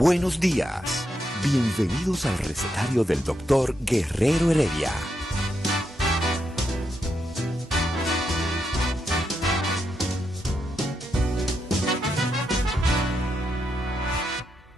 Buenos días. Bienvenidos al recetario del doctor Guerrero Heredia.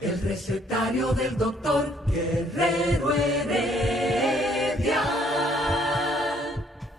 El recetario del doctor Guerrero Heredia.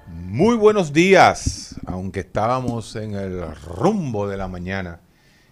Muy buenos días, aunque estábamos en el rumbo de la mañana,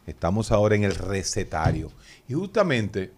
estamos ahora en el recetario. Y justamente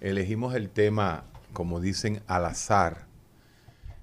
elegimos el tema, como dicen, al azar.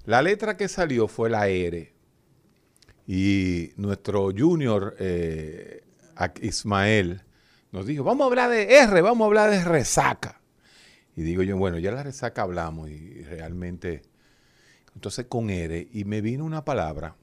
La letra que salió fue la R. Y nuestro junior eh, Ismael nos dijo, vamos a hablar de R, vamos a hablar de resaca. Y digo yo, bueno, ya la resaca hablamos y realmente, entonces con R, y me vino una palabra,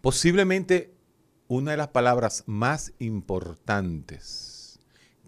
posiblemente una de las palabras más importantes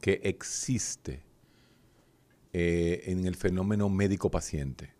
que existe eh, en el fenómeno médico-paciente.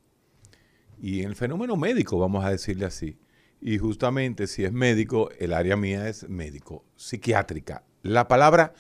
Y en el fenómeno médico, vamos a decirle así. Y justamente si es médico, el área mía es médico, psiquiátrica. La palabra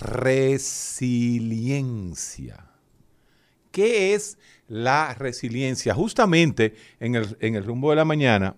resiliencia. ¿Qué es la resiliencia? Justamente en el, rumbo de la mañana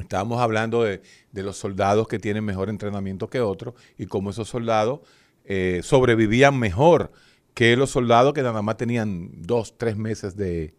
estábamos hablando de, los soldados que tienen mejor entrenamiento que otros y cómo esos soldados eh, sobrevivían mejor que los soldados que nada más tenían dos, tres meses de,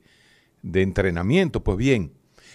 de entrenamiento. Pues bien,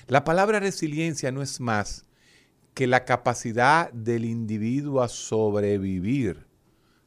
la palabra resiliencia no es más que la capacidad del individuo a sobrevivir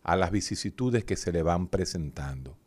a las vicisitudes que se le van presentando.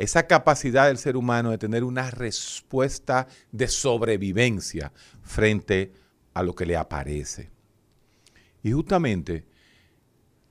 Esa capacidad del ser humano de tener una respuesta de sobrevivencia frente a lo que le aparece. Y justamente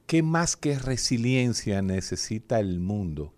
¿qué más que resiliencia necesita el mundo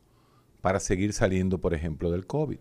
para seguir saliendo, por ejemplo, del COVID?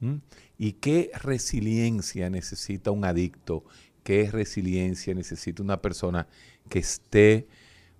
¿Mm? ¿Y qué resiliencia necesita un adicto? ¿Qué resiliencia necesita una persona que esté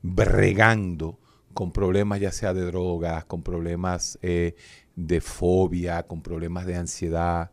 bregando con problemas ya sea de drogas, con problemas eh, de fobia, con problemas de ansiedad,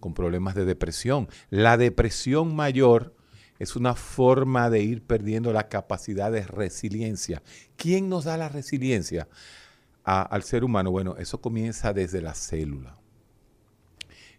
con problemas de depresión? La depresión mayor es una forma de ir perdiendo la capacidad de resiliencia. ¿Quién nos da la resiliencia al ser humano? Bueno, eso comienza desde la célula.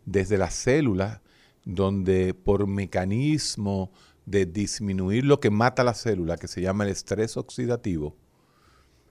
Desde la célula, donde por mecanismo de disminuir lo que mata la célula, que se llama el estrés oxidativo,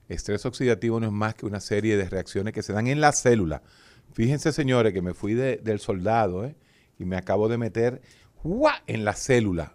estrés oxidativo no es más que una serie de reacciones que se dan en la célula. Fíjense, señores, que me fui del soldado ¿eh? y me acabo de meter en la célula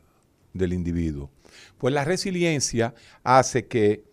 del individuo. Pues la resiliencia hace que,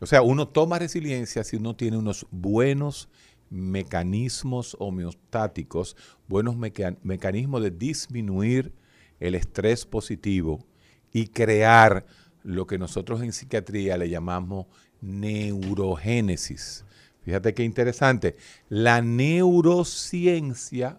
o sea, uno toma resiliencia si uno tiene unos buenos mecanismos homeostáticos, buenos mecanismos de disminuir el estrés positivo y crear lo que nosotros en psiquiatría le llamamos neurogénesis. Fíjate qué interesante. La neurociencia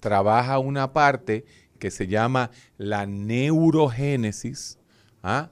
trabaja una parte que se llama la neurogénesis, ¿ah?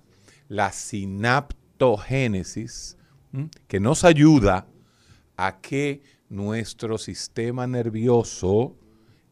la sinaptogénesis, que nos ayuda a que nuestro sistema nervioso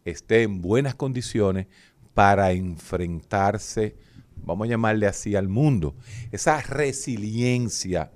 esté en buenas condiciones para enfrentarse, vamos a llamarle así, al mundo. Esa resiliencia,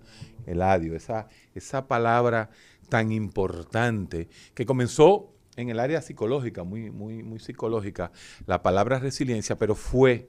Eladio, esa, esa palabra tan importante que comenzó en el área psicológica, muy, muy, muy psicológica, la palabra resiliencia, pero fue,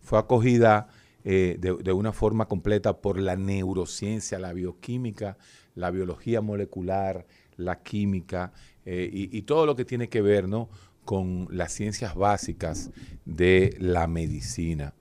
fue acogida eh, de, una forma completa por la neurociencia, la bioquímica, la biología molecular, la química eh, y, todo lo que tiene que ver ¿no? con las ciencias básicas de la medicina.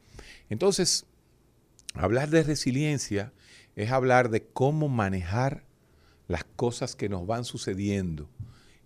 Entonces, hablar de resiliencia es hablar de cómo manejar las cosas que nos van sucediendo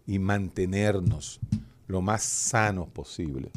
y mantenernos lo más sanos posible.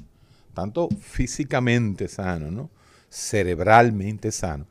tanto físicamente sano, ¿no? cerebralmente sano,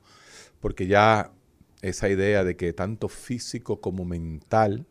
porque ya esa idea de que tanto físico como mental,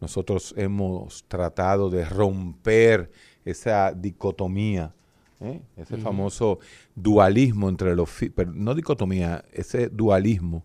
nosotros hemos tratado de romper esa dicotomía, ¿eh? ese famoso dualismo entre lo no dicotomía, ese dualismo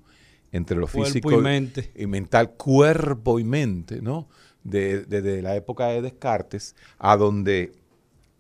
entre lo físico y, mente. y mental, cuerpo y mente, ¿no? Desde la época de Descartes, a donde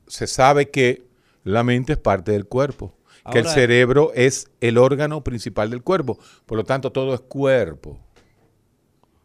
se sabe que la mente es parte del cuerpo, que el cerebro es el órgano principal del cuerpo, por lo tanto todo es cuerpo.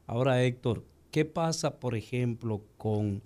Ahora, Héctor, ¿qué pasa, por ejemplo, con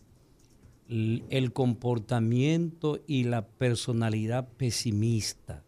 el comportamiento y la personalidad pesimista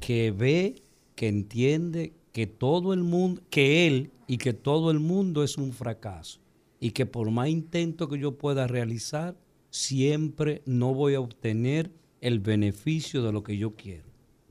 que ve, que entiende que todo el mundo, que él y que todo el mundo es un fracaso y que por más intento que yo pueda realizar, siempre no voy a obtener el beneficio de lo que yo quiero.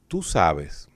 Tú sabes,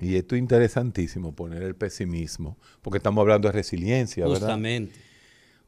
y esto es interesantísimo, poner el pesimismo, porque estamos hablando de resiliencia, Justamente.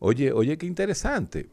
Oye, oye, qué interesante.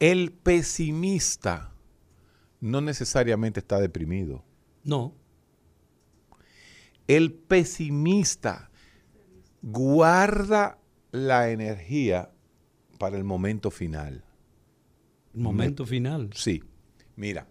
El pesimista no necesariamente está deprimido. No. El pesimista guarda la energía para el momento final. ¿El momento final? Sí. Mira,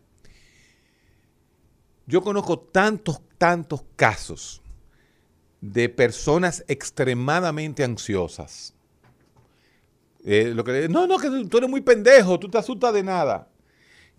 yo conozco tantos, tantos casos de personas extremadamente ansiosas. Eh, lo que, no, no, que tú eres muy pendejo, tú te asustas de nada.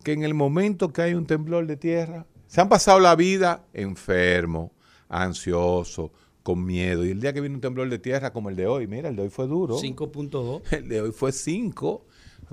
Que en el momento que hay un temblor de tierra, se han pasado la vida enfermo, ansioso, con miedo. Y el día que viene un temblor de tierra como el de hoy, mira, el de hoy fue duro. 5.2. El de hoy fue 5.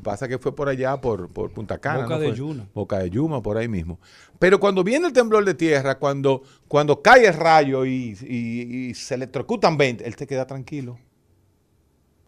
Pasa que fue por allá, por, por Punta Cana. Boca de Yuma. Boca de Yuma, por ahí mismo. Pero cuando viene el temblor de tierra, cuando, cuando cae el rayo y, y, se electrocutan 20, él te queda tranquilo.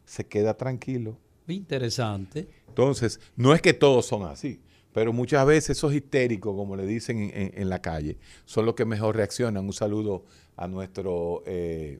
Se queda tranquilo. Interesante. Entonces, no es que todos son así, pero muchas veces esos histéricos, como le dicen en, la calle, son los que mejor reaccionan. Un saludo a nuestro eh,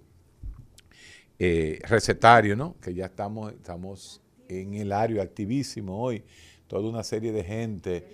eh, recetario, ¿no? Que ya estamos, estamos en el área activísimo hoy, toda una serie de gente.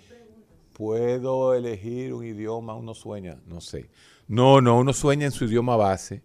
¿Puedo elegir un idioma? Uno sueña, no sé. No, no, uno sueña en su idioma base.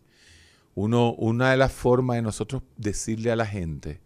Uno, una de las formas de nosotros decirle a la gente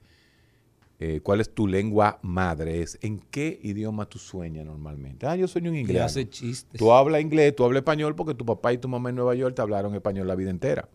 eh, cuál es tu lengua madre es en qué idioma tú sueñas normalmente. Ah, yo sueño en inglés. hace chistes. Tú hablas inglés, tú hablas español porque tu papá y tu mamá en Nueva York te hablaron español la vida entera.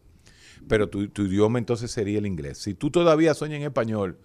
Pero tu, tu idioma entonces sería el inglés. Si tú todavía sueñas en español,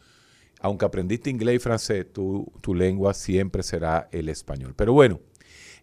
aunque aprendiste inglés y francés, tu, lengua siempre será el español. Pero bueno,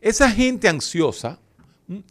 esa gente ansiosa,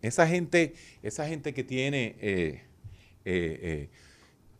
esa gente, esa gente que tiene eh, eh,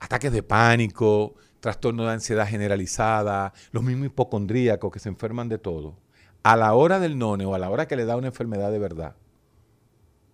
ataques de pánico, trastorno de ansiedad generalizada, los mismos hipocondríacos que se enferman de todo, a la hora del none o a la hora que le da una enfermedad de verdad,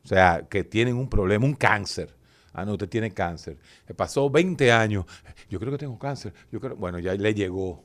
o sea, que tienen un problema, un cáncer, Ah, no, usted tiene cáncer. Me pasó 20 años. Yo creo que tengo cáncer. Yo creo, bueno, ya le llegó.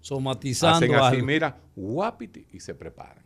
Somatizando. Hacen así, mira, guapiti, y se preparan.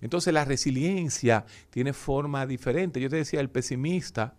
Entonces la resiliencia tiene forma diferente. Yo te decía, el pesimista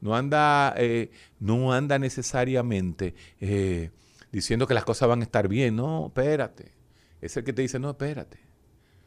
no anda, eh, no anda necesariamente eh, diciendo que las cosas van a estar bien. No, espérate. Es el que te dice, no, espérate.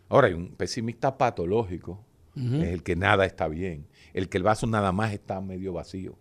Ahora hay un pesimista patológico, es el que nada está bien el que el vaso nada más está medio vacío.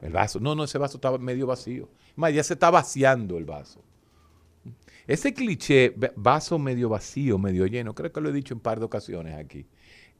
El vaso, no, no, ese vaso está medio vacío. Más, ya se está vaciando el vaso. Ese cliché, vaso medio vacío, medio lleno, creo que lo he dicho en un par de ocasiones aquí,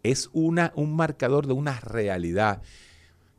es una, un marcador de una realidad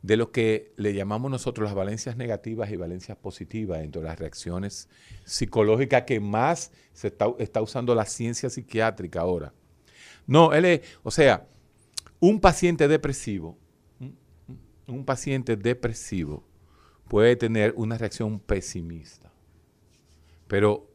de lo que le llamamos nosotros las valencias negativas y valencias positivas, entre las reacciones psicológicas que más se está, está usando la ciencia psiquiátrica ahora. No, él es, o sea, un paciente depresivo, un paciente depresivo puede tener una reacción pesimista, pero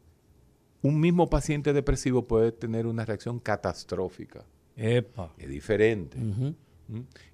un mismo paciente depresivo puede tener una reacción catastrófica. Epa. Es diferente.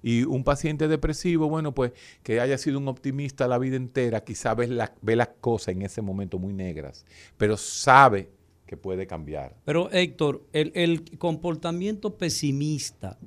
Y un paciente depresivo, bueno, pues que haya sido un optimista la vida entera, quizá ve, ve las cosas en ese momento muy negras, pero sabe que puede cambiar. Pero Héctor, el, el comportamiento pesimista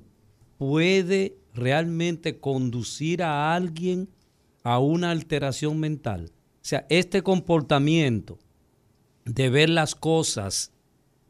puede realmente conducir a alguien a una alteración mental. O sea, este comportamiento de ver las cosas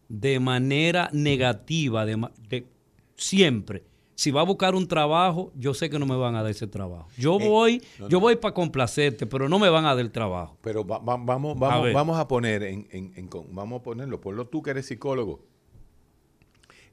de manera negativa, de, siempre. Si va a buscar un trabajo, yo sé que no me van a dar ese trabajo. Yo Eh, voy, no, yo no. voy para complacerte, pero no me van a dar el trabajo. Pero va- va- vamos, A vamos, vamos a poner en, en- en con- vamos a ponerlo, ponlo tú que eres psicólogo.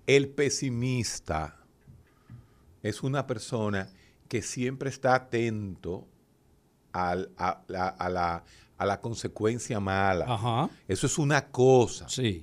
El pesimista es una persona que siempre está atento al- a, la, a la- a la consecuencia mala. Ajá. Eso es una cosa. Sí.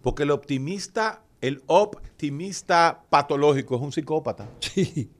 Porque el optimista, el optimista patológico es un psicópata. Sí.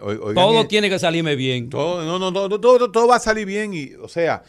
Oigan, Todo tiene que salirme bien. todo, no, no, no, todo, todo- todo va a salir bien. Y, o sea,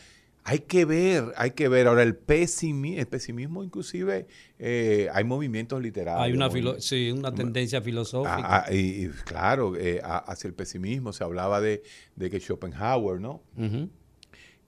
hay que ver, hay que ver. Ahora, el, pesimi- el pesimismo, inclusive, eh, hay movimientos literarios. Hay una, filo- sí, una tendencia filosófica. Ah, ah, y, y claro, eh, hacia el pesimismo se hablaba de, de que Schopenhauer, ¿no?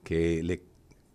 Que le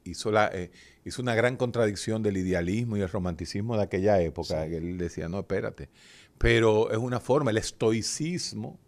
hizo, la, eh, hizo una gran contradicción del idealismo y el romanticismo de aquella época. Él decía, no, espérate. Pero es una forma, el estoicismo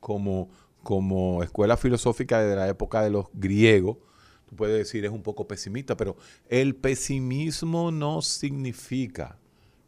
como, como escuela filosófica de la época de los griegos, tú puedes decir es un poco pesimista, pero el pesimismo no significa,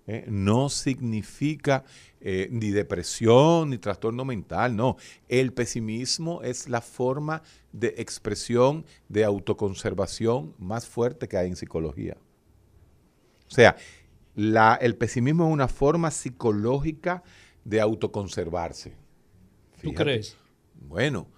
¿eh? no significa eh, ni depresión ni trastorno mental, no. El pesimismo es la forma de expresión de autoconservación más fuerte que hay en psicología. O sea, la- el pesimismo es una forma psicológica de autoconservarse. ¿Tú crees? Bueno,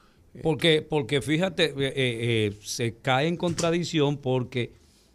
Porque, porque fíjate, eh, eh, eh, se cae en contradicción porque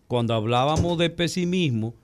cuando hablábamos de pesimismo,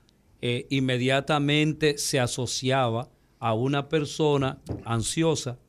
eh, inmediatamente se asociaba a una persona ansiosa,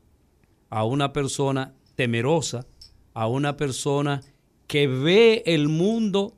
a una persona temerosa, a una persona que ve el mundo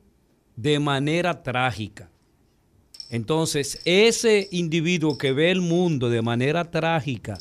de manera trágica. Entonces, ese individuo que ve el mundo de manera trágica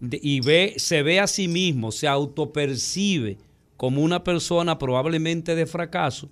y ve, se ve a sí mismo, se autopercibe como una persona probablemente de fracaso,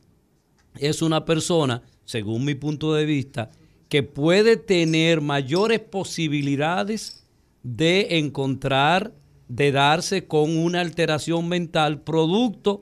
es una persona, según mi punto de vista, que puede tener mayores posibilidades de encontrar, de darse con una alteración mental producto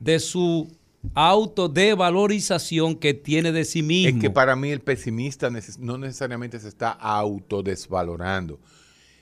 de su autodevalorización que tiene de sí mismo. Es que para mí el pesimista no necesariamente se está autodesvalorando.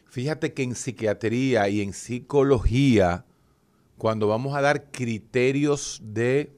Fíjate que en psiquiatría y en psicología, cuando vamos a dar criterios de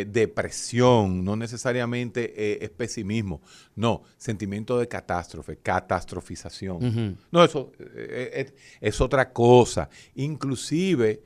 eh, depresión, no necesariamente eh, es pesimismo, no, sentimiento de catástrofe, catastrofización. No, eso eh, es, es otra cosa. Inclusive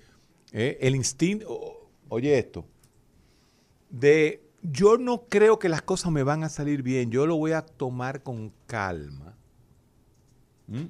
el instinto, oye esto, de yo no creo que las cosas me van a salir bien, yo lo voy a tomar con calma. ¿Mm?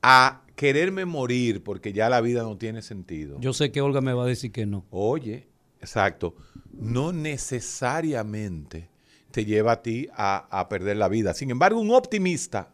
A quererme morir porque ya la vida no tiene sentido. Yo sé que Olga me va a decir que no. Oye, exacto, no necesariamente te lleva a ti a, a perder la vida. Sin embargo, un optimista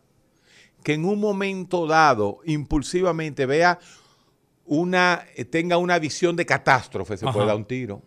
que en un momento dado, impulsivamente, vea una, eh, tenga una visión de catástrofe, se Ajá. puede dar un tiro.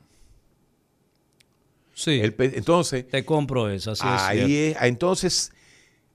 Sí, El entonces, te compro eso, así es ahí es, entonces,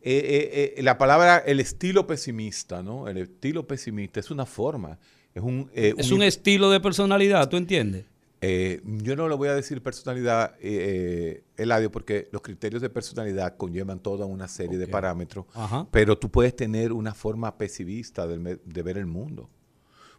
eh, eh, eh, la palabra, el estilo pesimista, ¿no? El estilo pesimista es una forma, es un... Es un estilo de personalidad, ¿tú entiendes? Eh, yo no le voy a decir personalidad, eh, eh, Eladio, porque los criterios de personalidad conllevan toda una serie de parámetros, Ajá. pero tú puedes tener una forma pesimista de, ver el mundo.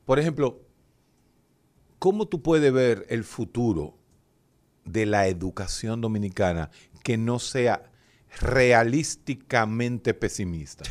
Por ejemplo, ¿cómo tú puedes ver el futuro de la educación dominicana que no sea realísticamente pesimista?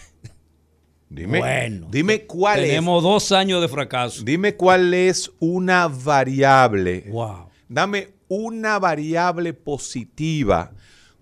Dime, Bueno, dime cuál es. Tenemos dos años de fracaso. Dime cuál es una variable. Wow. Dame una variable positiva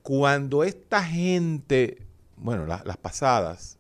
cuando esta gente, bueno, la- las pasadas,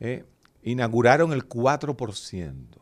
eh, inauguraron el 4%,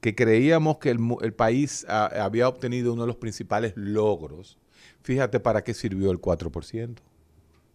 que creíamos que el país ah, había obtenido uno de los principales logros. Fíjate para qué sirvió el 4%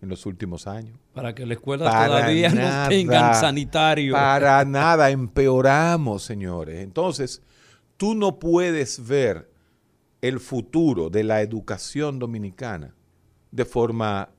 en los últimos años. Para que la escuela Para todavía nada. no tengan sanitario. Para nada, empeoramos, señores. Entonces, tú no puedes ver el futuro de la educación dominicana de forma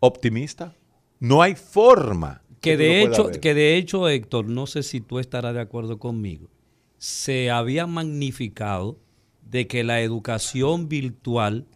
optimista. No hay forma. que de hecho, ver. que de hecho, Héctor, no sé si tú estarás de acuerdo conmigo. Se había magnificado de que la educación virtual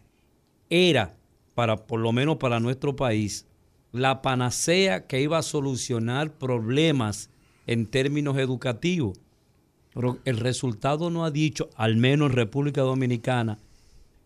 era, para, por lo menos para nuestro país, la panacea que iba a solucionar problemas en términos educativos. Pero el resultado no ha dicho, al menos en República Dominicana,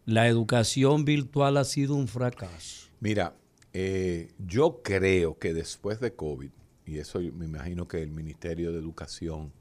la educación virtual ha sido un fracaso. Mira, eh, yo creo que después de COVID, y eso me imagino que el Ministerio de Educación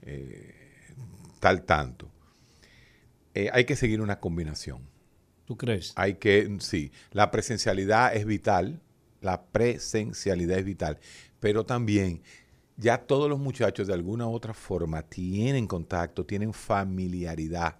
eh, tal tanto, eh, hay que seguir una combinación. ¿Tú crees? Hay que, sí, la presencialidad es vital, la presencialidad es vital, pero también ya todos los muchachos de alguna u otra forma tienen contacto, tienen familiaridad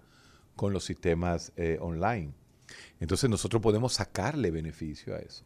con los sistemas eh, online. Entonces nosotros podemos sacarle beneficio a eso.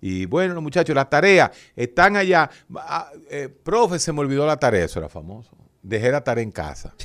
Y bueno, los muchachos, las tareas están allá. Ah, eh, profe, se me olvidó la tarea, eso era famoso. Dejé la tarea en casa.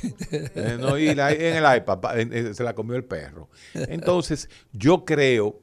Eh, no, y en el iPad se la comió el perro. Entonces, yo creo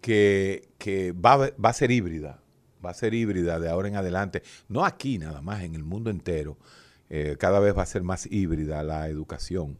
que, va, va a ser híbrida. Va a ser híbrida de ahora en adelante. No aquí nada más, en el mundo entero. cada vez va a ser más híbrida la educación.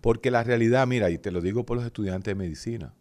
Porque la realidad, mira, y te lo digo por los estudiantes de medicina,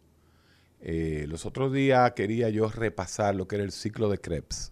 eh, los otros días quería yo repasar lo que era el ciclo de Krebs.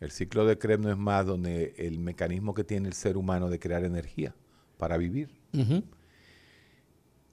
El ciclo de Krebs no es más donde el mecanismo que tiene el ser humano de crear energía para vivir.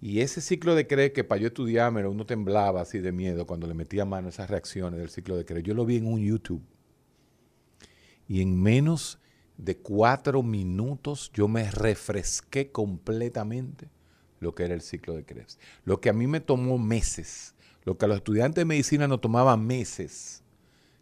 Y ese ciclo de Krebs que para yo estudiarme uno temblaba así de miedo cuando le metía mano a esas reacciones del ciclo de Krebs. Yo lo vi en un YouTube. Y en menos de cuatro minutos yo me refresqué completamente lo que era el ciclo de Krebs. Lo que a mí me tomó meses, lo que a los estudiantes de medicina nos tomaba meses,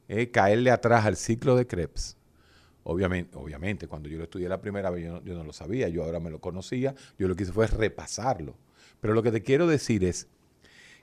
eh, caerle atrás al ciclo de Krebs. Obviamente, obviamente, cuando yo lo estudié la primera vez yo no, lo sabía, yo ahora me lo conocía, yo lo que hice fue repasarlo. Pero lo que te quiero decir es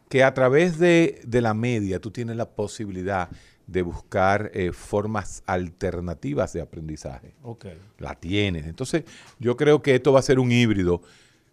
que a través de, de la media tú tienes la posibilidad de buscar eh, formas alternativas de aprendizaje. Okay. La tienes. Entonces, yo creo que esto va a ser un híbrido,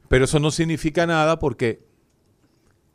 pero eso no significa nada porque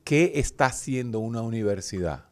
¿qué está haciendo una universidad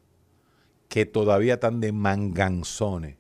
que todavía están de manganzones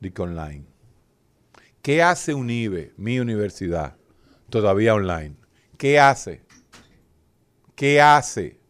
de online? ¿Qué hace UNIBE, mi universidad, todavía online? ¿Qué hace? ¿Qué hace?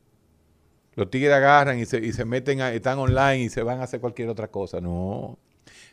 Los tigres agarran y se, y se meten, están online y se van a hacer cualquier otra cosa. No,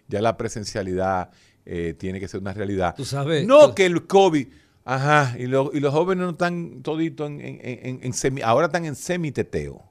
ya la presencialidad eh, tiene que ser una realidad. ¿Tú sabes? No que el COVID, ajá, y, y, los jóvenes no están toditos en, en, en, semi, ahora están en semiteteo.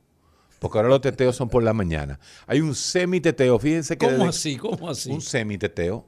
Porque ahora los teteos son por la mañana. Hay un semiteteo, fíjense que... ¿Cómo así? ¿Cómo así? Un semiteteo.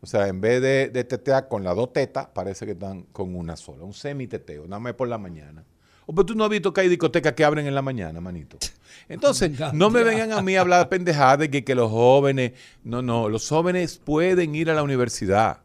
O sea, en vez de, de tetear con las dos tetas, parece que están con una sola. Un semiteteo, nada más por la mañana. O pero tú no has visto que hay discotecas que abren en la mañana, manito. Entonces, no me vengan a mí a hablar pendejada de que, que los jóvenes, no, no, los jóvenes pueden ir a la universidad.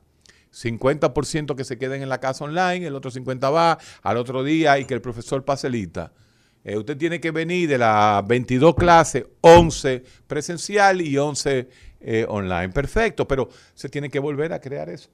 50% que se queden en la casa online, el otro 50% va al otro día y que el profesor pase lista. Eh, usted tiene que venir de las 22 clases, 11 presencial y 11 eh, online. Perfecto, pero se tiene que volver a crear eso.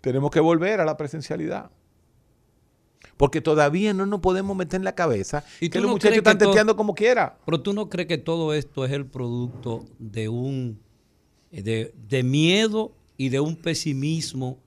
Tenemos que volver a la presencialidad. Porque todavía no nos podemos meter en la cabeza ¿Y que los muchachos están teteando como quiera. Pero tú no crees que todo esto es el producto de un de, de miedo y de un pesimismo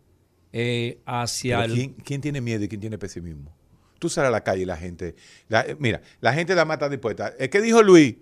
eh, hacia el... ¿quién, ¿quién, tiene miedo y quién tiene pesimismo? Tú sales a la calle y la gente... Eh, mira, la gente la mata dispuesta. Es que dijo Luis,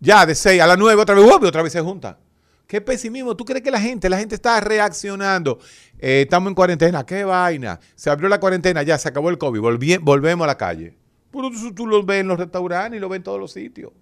ya de 6 a las 9 otra vez, otra vez se junta. ¿Qué pesimismo? ¿Tú crees que la gente, la gente está reaccionando? Eh, estamos en cuarentena, qué vaina. Se abrió la cuarentena, ya se acabó el COVID, volvemos a la calle. Pero tú, tú lo ves en los restaurantes y lo ves en todos los sitios.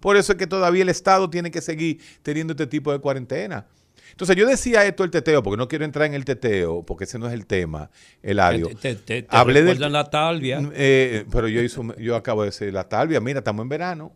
Por eso es que todavía el Estado tiene que seguir teniendo este tipo de cuarentena. Entonces yo decía esto el teteo, porque no quiero entrar en el teteo, porque ese no es el tema, el audio. Te, te, te Hablé de la talvia. Eh, pero yo, hizo, yo acabo de decir la talvia, mira, estamos en verano.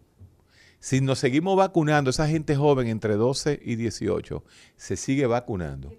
Si nos seguimos vacunando, esa gente joven entre 12 y 18 se sigue vacunando.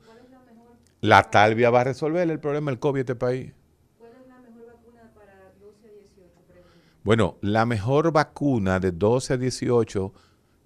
La, la talvia va a resolver el problema del COVID en este país. ¿Cuál es la mejor vacuna para 12 a 18? Bueno, la mejor vacuna de 12 a 18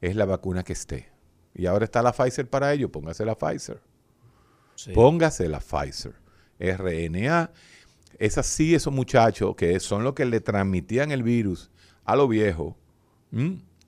es la vacuna que esté. Y ahora está la Pfizer para ello, póngase la Pfizer. Sí. Póngase la Pfizer. RNA. Es así esos muchachos que son los que le transmitían el virus a los viejos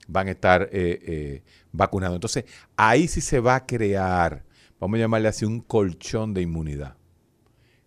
van a estar eh, eh, vacunados. Entonces, ahí sí se va a crear, vamos a llamarle así, un colchón de inmunidad.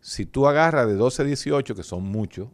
Si tú agarras de 12 a 18, que son muchos,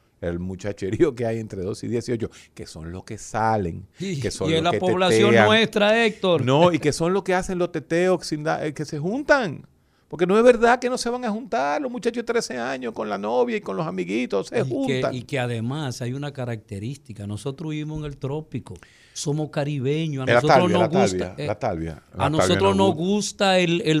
el muchacherío que hay entre 12 y 18, que son los que salen, Y, que son y los es la que población tetean. nuestra, Héctor. No, y que son los que hacen los teteos eh, que se juntan. Porque no es verdad que no se van a juntar los muchachos de 13 años con la novia y con los amiguitos, se y, que, juntan. y que además hay una característica. Nosotros vivimos en el trópico. Somos caribeños. A la nosotros talvia, nos gusta. talvia, eh, la talvia. La a nosotros nos gusta. el, el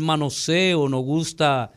manoseo, nos gusta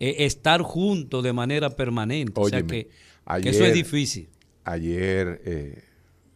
eh, estar juntos de manera permanente. o sea que, eso es difícil. Ayer eh,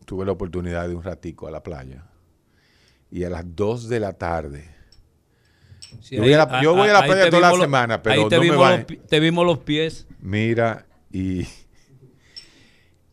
tuve la oportunidad de un ratico a la playa y a las 2 de la tarde. Sí, yo voy a la- yo voy a la ahí playa toda la los- semana, pero ahí te no me vimos los baño. pi- te vimos los pies. Mira, y,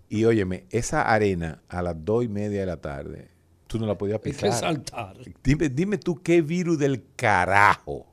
y óyeme, esa arena a las 2 y media de la tarde, tú no la podías Hay que pisar. saltar. Dime, dime tú qué virus del carajo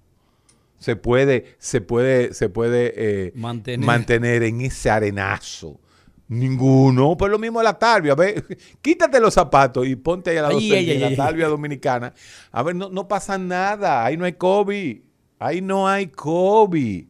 se puede, se puede, se puede eh, Mantener. mantener en ese arenazo. Ninguno, pues lo mismo la talvia. A ver, quítate los zapatos y ponte ahí a la, Ay, ay, en ay, la ay. talvia dominicana. A ver, no, no pasa nada. Ahí no hay COVID. Ahí no hay COVID.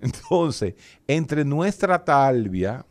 Entonces, entre nuestra talvia,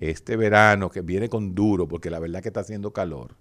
este verano que viene con duro, porque la verdad que está haciendo calor,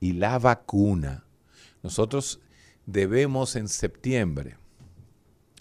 y la vacuna, nosotros debemos en septiembre,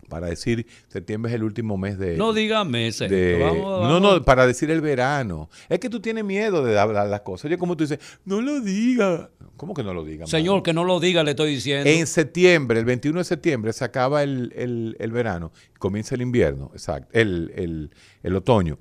para decir, septiembre es el último mes de... No digas meses. de- Vamos- no, vamos- no, para decir el verano. Es que tú tienes miedo de hablar las cosas. Oye, como tú dices, no lo diga. ¿Cómo que no lo diga? Señor, mano? que no lo diga, le estoy diciendo. En septiembre, el 21 de septiembre, se acaba el, el- el verano, comienza el invierno, exacto, el, el- el otoño.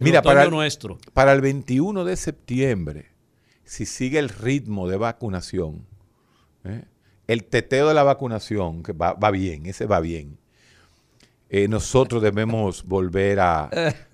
El Mira, otoño para, el- nuestro. para el 21 de septiembre, si sigue el ritmo de vacunación, ¿eh? el teteo de la vacunación, que va, va bien, ese va bien, eh, nosotros debemos volver a,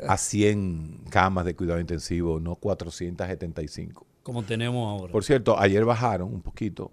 a 100 camas de cuidado intensivo, no 475. Como tenemos ahora. Por cierto, ayer bajaron un poquito.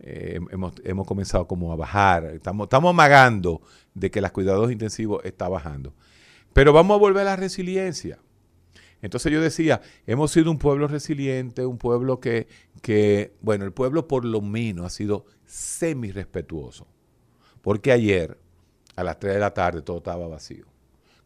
Eh, hemos, hemos comenzado como a bajar. Estamos, estamos amagando de que los cuidados intensivos está bajando. Pero vamos a volver a la resiliencia. Entonces yo decía, hemos sido un pueblo resiliente, un pueblo que, que, bueno, el pueblo por lo menos ha sido semi-respetuoso. Porque ayer, a las 3 de la tarde, todo estaba vacío.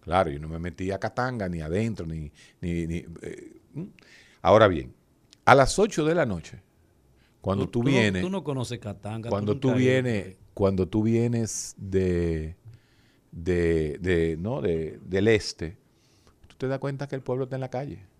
Claro, yo no me metí a Catanga, ni adentro, ni... ni, ni, eh. Ahora bien, a las 8 de la noche, cuando tú, vienes, Tú no conoces Catanga. cuando tú vienes, ahí. cuando tú vienes de, de, de, ¿no? de, del este, tú te das cuenta que el pueblo está en la calle.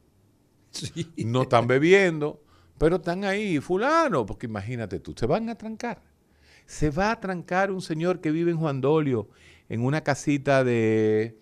Sí. No están bebiendo, pero están ahí, fulano, porque imagínate tú, se van a trancar. Se va a trancar un señor que vive en Juan Dolio, en una casita de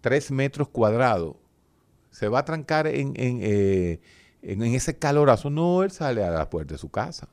tres metros cuadrados. Se va a trancar en, en, eh, en- en ese calorazo. No, él sale a la puerta de su casa,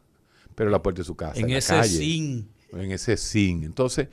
pero la puerta de su casa En la ese calle sin. en ese sin. Entonces,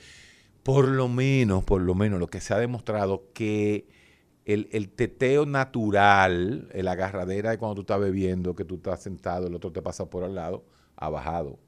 por lo menos, por lo menos, lo que se ha demostrado que el, el teteo natural, la agarradera de cuando tú estás bebiendo, que tú estás sentado, el otro te pasa por al lado, ha bajado.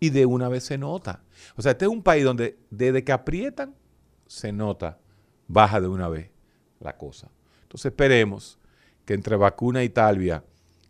Y de una vez se nota. O sea, este es un país donde desde que aprietan, se nota, baja de una vez la cosa. Entonces esperemos que entre vacuna y talvia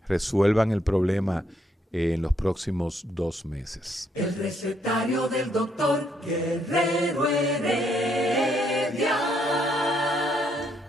resuelvan el problema en los próximos dos meses. El recetario del doctor Guerrero Heredia.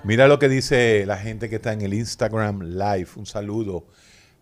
Mira lo que dice la gente que está en el Instagram Live. Un saludo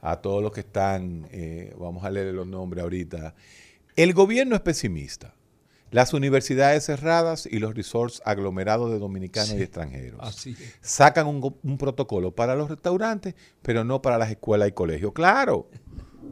a todos los que están. eh, vamos a leer los nombres ahorita. El gobierno es pesimista. Las universidades cerradas y los resorts aglomerados de dominicanos y extranjeros. Así es. Sacan un, protocolo para los restaurantes, pero no para las escuelas y colegios. Claro.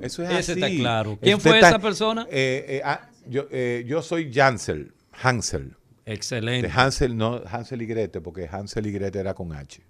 Eso es Ese así. está claro. ¿Quién Usted fue está- esa persona? Eh, eh, ah, yo, eh, yo soy Jansel, Hansel. De Excelente. Hansel, no Hansel y Grete, porque Hansel y Grete era con H.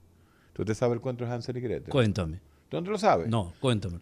¿Tú te sabes el cuento de Hansel y Grete? Cuéntame. ¿Tú no lo sabes? No, cuéntame.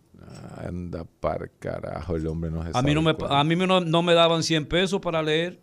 Anda para carajo, el hombre no se A sabe mí no me, a mí no, no me daban 100 pesos para leer.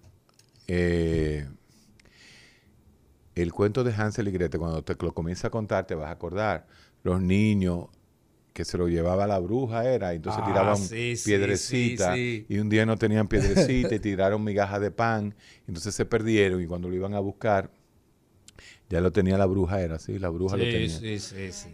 Eh, el cuento de Hansel y Grete, cuando te lo comienza a contar, te vas a acordar. Los niños que se lo llevaba la bruja era, y entonces Ah, tiraban sí, sí, piedrecita, sí, sí. y un día no tenían piedrecita y tiraron migajas de pan, entonces se perdieron y cuando lo iban a buscar, ya lo tenía la bruja, era así, la bruja lo Sí, tenía. sí, sí, sí.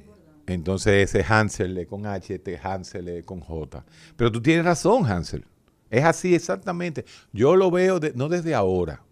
Entonces ese Hansel con H, este Hansel con J. Pero tú tienes razón, Hansel. Es así exactamente. Yo lo veo no desde ahora.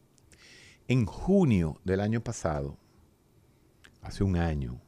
En junio del año pasado, hace un año,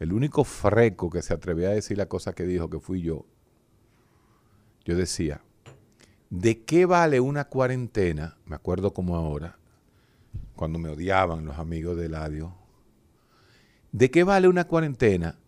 el único freco que se atrevía a decir la cosa que dijo, que fui yo, yo decía, ¿de qué vale una cuarentena? Me acuerdo como ahora, cuando me odiaban los amigos de Ladio. ¿De qué vale una cuarentena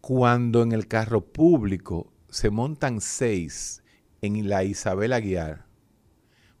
cuando en el carro público se montan seis en la Isabel Aguiar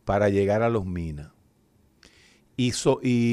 para llegar a los minas? Y,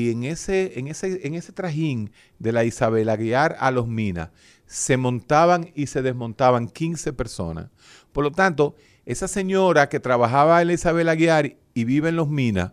en, ese, en, ese, en ese trajín de la Isabel Aguiar a los minas se montaban y se desmontaban 15 personas. Por lo tanto, esa señora que trabajaba en la Isabel Aguiar y vive en los minas,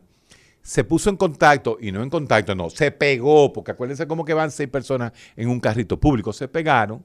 se puso en contacto, y no en contacto, no, se pegó, porque acuérdense cómo que van seis personas en un carrito público, se pegaron,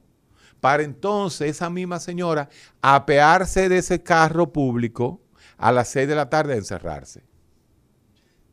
para entonces esa misma señora apearse de ese carro público a las seis de la tarde a encerrarse.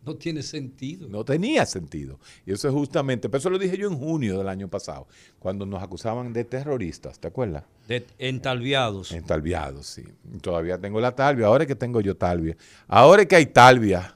No tiene sentido. No tenía sentido. Y eso es justamente, pero eso lo dije yo en junio del año pasado, cuando nos acusaban de terroristas, ¿te acuerdas? De- entalviados. En talviados, sí. Todavía tengo la talvia, ahora es que tengo yo talvia. Ahora es que hay talvia.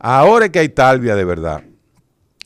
Ahora es que hay talvia de verdad.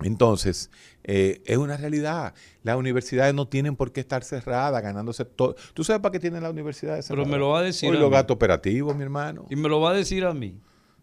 Entonces, eh, es una realidad. Las universidades no tienen por qué estar cerradas, ganándose todo. ¿Tú sabes para qué tienen las universidades Pero me lo va a decir Hoy a los mí. gastos operativos, mi hermano. Y me lo va a decir a mí.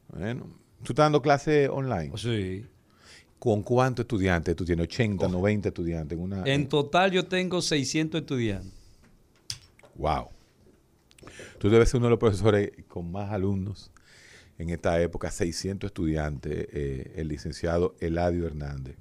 Bueno, tú estás dando clase online. Sí. ¿Con cuántos estudiantes tú tienes? 80, 90 estudiantes en una... En total yo tengo 600 estudiantes. Wow. Tú debes ser uno de los profesores con más alumnos en esta época, 600 estudiantes, eh, el licenciado Eladio Hernández.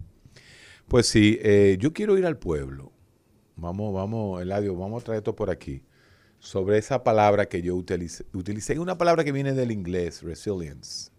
Pues sí, eh, yo quiero ir al pueblo. Vamos, vamos, Eladio, vamos a traer esto por aquí. Sobre esa palabra que yo utilicé. Utilicé una palabra que viene del inglés, resilience.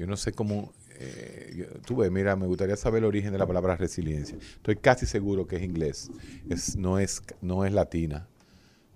Yo no sé cómo. eh, tú ves, mira, me gustaría saber el origen de la palabra resiliencia. Estoy casi seguro que es inglés. Es, no, es, no es latina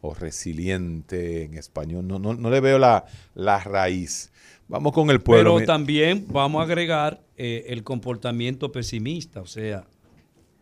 o resiliente en español. No, no, no le veo la, la raíz. Vamos con el pueblo. Pero también vamos a agregar eh, el comportamiento pesimista, o sea,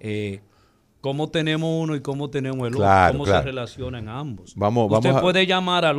eh, cómo tenemos uno y cómo tenemos el otro, Claro, cómo claro. se relacionan ambos. Vamos- Usted vamos a- puede llamar al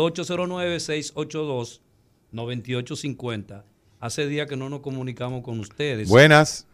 809-682-9850. Hace días que no nos comunicamos con ustedes. Buenas.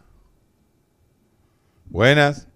Buenas.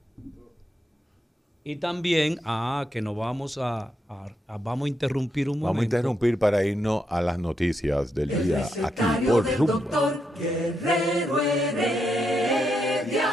Y también, ah, que nos vamos a, a- a- vamos a interrumpir un momento. Vamos a interrumpir para irnos a las noticias del día aquí Recetario por del doctor Guerrero Heredia.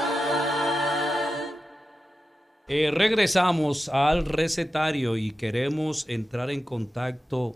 Eh, regresamos al recetario y queremos entrar en contacto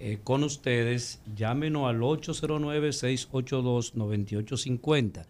eh, con ustedes. Llámenos al 809-682-9850.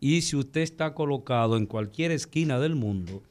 Y si usted está colocado en cualquier esquina del mundo,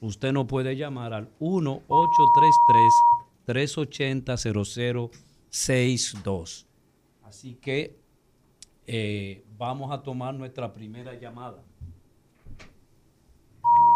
usted nos puede llamar al 1-833-380-0062. Así que eh, vamos a tomar nuestra primera llamada.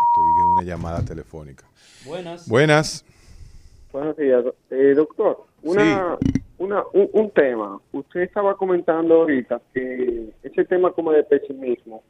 Estoy en una llamada telefónica. Buenas. Buenas. Buenos días, eh, doctor. Una, una, un, un tema. Usted estaba comentando ahorita que ese tema como de pesimismo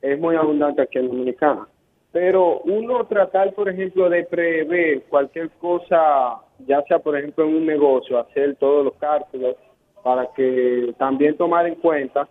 es muy abundante aquí en Dominicana. Pero uno tratar, por ejemplo, de prever cualquier cosa, ya sea, por ejemplo, en un negocio, hacer todos los cálculos para que también tomar en cuenta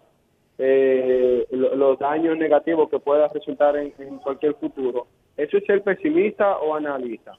eh, lo- los daños negativos que pueda resultar en, en cualquier futuro. ¿Eso es ser pesimista o analista?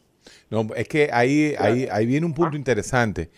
No, es que ahí, ahí, ahí viene un punto interesante.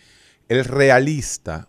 El realista,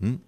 ¿m?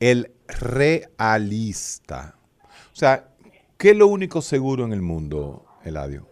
el realista. O sea, ¿qué es lo único seguro en el mundo, Eladio?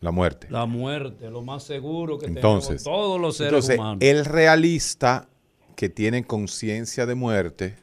La muerte. La muerte, lo más seguro que Entonces, tenemos todos los seres entonces humanos. el realista que tiene conciencia de muerte,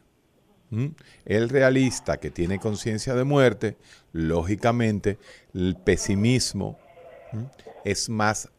¿m? el realista que tiene conciencia de muerte, lógicamente el pesimismo ¿m? es más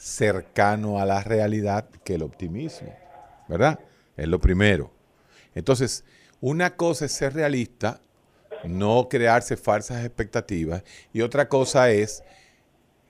cercano a la realidad que el optimismo, ¿verdad? Es lo primero. Entonces, una cosa es ser realista, no crearse falsas expectativas, y otra cosa es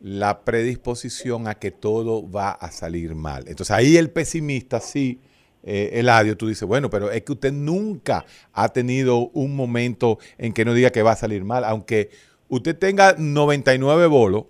la predisposición a que todo va a salir mal. Entonces ahí el pesimista sí, eh, Eladio, tú dices, bueno, pero es que usted nunca ha tenido un momento en que no diga que va a salir mal, aunque usted tenga 99 bolos.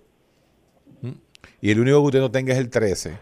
Y el único que usted no tenga es el 13.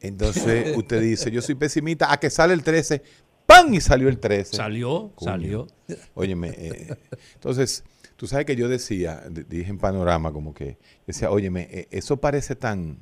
Entonces usted dice, yo soy pesimista, a que sale el 13, ¡pam! Y salió el 13. Salió, Coño. salió. Óyeme, eh, entonces Tú sabes que yo decía, dije en panorama como que, decía, óyeme, eh, eso parece tan,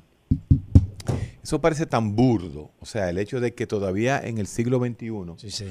eso parece tan burdo. O sea, el hecho de que todavía en el siglo XXI Sí,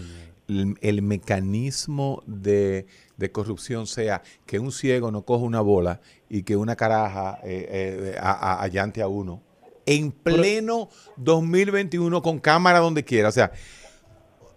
el, el mecanismo de, de corrupción sea que un ciego no coja una bola y que una caraja eh, eh, a- a- allante a uno. En pleno 2021 con cámara donde quiera. O sea,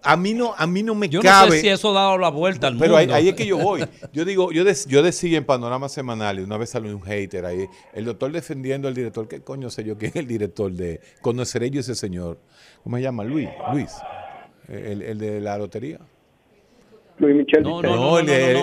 a mí no, a mí no me Yo cabe. no sé si eso ha dado la vuelta al Pero ahí, mundo. ahí es que yo voy. Yo digo, yo, yo decía en Panorama Semanal, y una vez salió un hater ahí, el doctor defendiendo al director, ¿qué coño sé yo quién es el director de Conoceré yo ese señor? ¿Cómo se llama? Luis, Luis, el, el de la lotería. Luis Michel No, Vicente. No,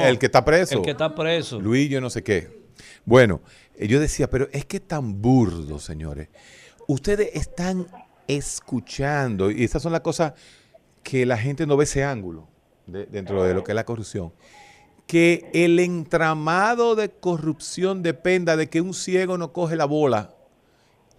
el, que está preso. El que está preso. Luis, yo no sé qué. Bueno, eh, yo decía, pero es que tan burdo, señores. Ustedes están escuchando, y estas son las cosas que la gente no ve ese ángulo de- dentro de lo que es la corrupción. Que el entramado de corrupción dependa de que un ciego no coge la bola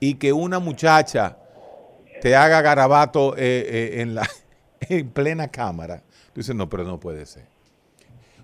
y que una muchacha te haga garabato eh, eh, en, la, en plena cámara. Dices, no, pero no puede ser.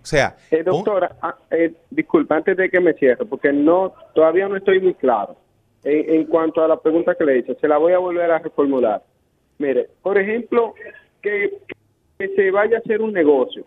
O sea, Eh, doctora, ah, eh, disculpa, antes de que me cierre, porque no todavía no estoy muy claro en, en cuanto a la pregunta que le hice. Se la voy a volver a reformular. Mire, por ejemplo, que, que se vaya a hacer un negocio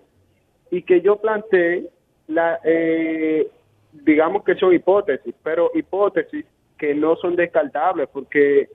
y que yo plantee, la, eh, digamos que son hipótesis, pero hipótesis que no son descartables, porque,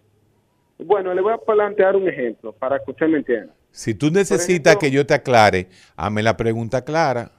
bueno, le voy a plantear un ejemplo para que usted me entienda. Si tú necesitas ejemplo- que yo te aclare, hazme la pregunta clara.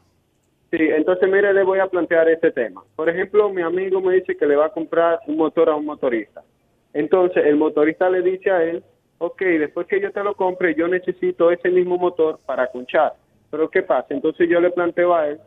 Sí, entonces mire, le voy a plantear este tema. Por ejemplo, mi amigo me dice que le va a comprar un motor a un motorista. Entonces, el motorista le dice a él, ok, después que yo te lo compre, yo necesito ese mismo motor para conchar. Pero ¿qué pasa? Entonces yo le planteo a él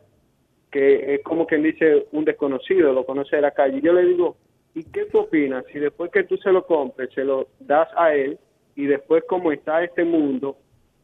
que es como quien dice un desconocido, lo conoce de la calle. Y yo le digo, ¿y qué tú opinas si después que tú se lo compres, se lo das a él y después como está este mundo,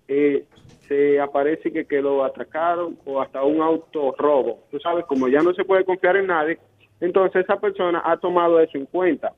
eh, se aparece que, que lo atracaron o hasta un auto robo. Tú sabes, como ya no se puede confiar en nadie, entonces esa persona ha tomado eso en cuenta.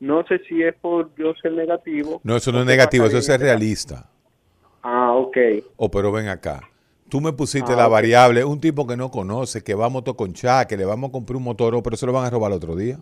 No sé si es por yo ser negativo. No, eso no es negativo, eso es ser este realista. Ah, ok. O pero ven acá. Tú me pusiste Ah, la variable, un tipo que no conoce, que va a motoconchar, que le vamos a comprar un motor, pero se lo van a robar el otro día.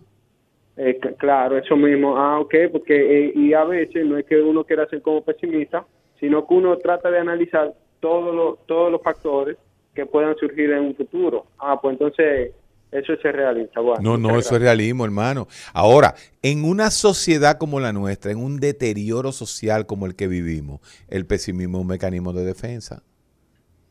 Eh, claro, eso mismo. Ah, ok, porque eh, y a veces no es que uno quiera ser como pesimista, sino que uno trata de analizar todos los todos los factores que puedan surgir en un futuro. Ah, pues entonces eso es realista. Bueno, No, no, eso es realismo, hermano. Ahora, en una sociedad como la nuestra, en un deterioro social como el que vivimos, el pesimismo es un mecanismo de defensa.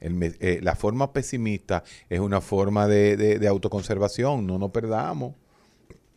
El eh, la forma pesimista es una forma de, de- de autoconservación. No nos perdamos.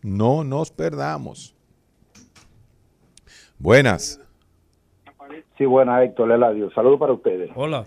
No nos perdamos. Buenas. Sí, buena, Héctor, Eladio. Saludos para ustedes. Hola.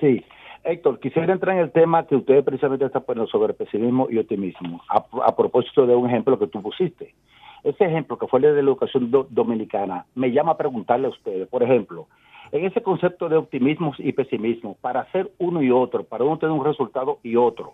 Sí, Héctor, quisiera entrar en el tema que usted precisamente está poniendo sobre pesimismo y optimismo, a, a propósito de un ejemplo que tú pusiste. Ese ejemplo que fue el de la educación do- dominicana, me llama a preguntarle a ustedes, por ejemplo, en ese concepto de optimismo y pesimismo, para hacer uno y otro, para uno tener un resultado y otro,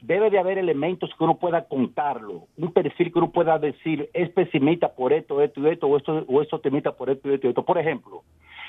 debe de haber elementos que uno pueda contarlo, un perfil que uno pueda decir es pesimista por esto, esto y esto, o esto, o es optimista por esto y esto y esto. Por ejemplo,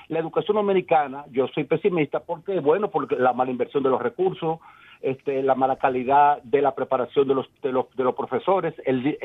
la educación dominicana, yo soy pesimista porque, bueno, porque la mala inversión de los recursos, este, la mala calidad de la preparación de los, de los, profesores, el,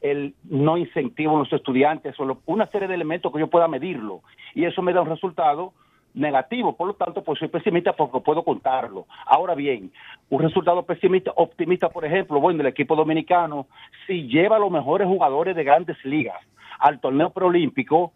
el, no incentivo a los estudiantes, una serie de elementos que yo pueda medirlo. Y eso me da un resultado negativo, por lo tanto, pues soy pesimista porque puedo contarlo. Ahora bien, un resultado pesimista, optimista, por ejemplo, bueno, el equipo dominicano, si lleva a los mejores jugadores de grandes ligas al torneo preolímpico,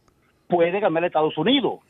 puede ganar a Estados Unidos.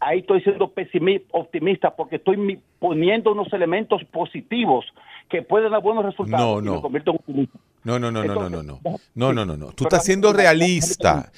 Ahí estoy siendo pesimista, optimista porque estoy poniendo unos elementos positivos que pueden dar buenos resultados. No, y no. me convierto en optimista. No, no, no, no, no, no, Entonces, no. No, no, no, no. Tú Pero estás siendo realista.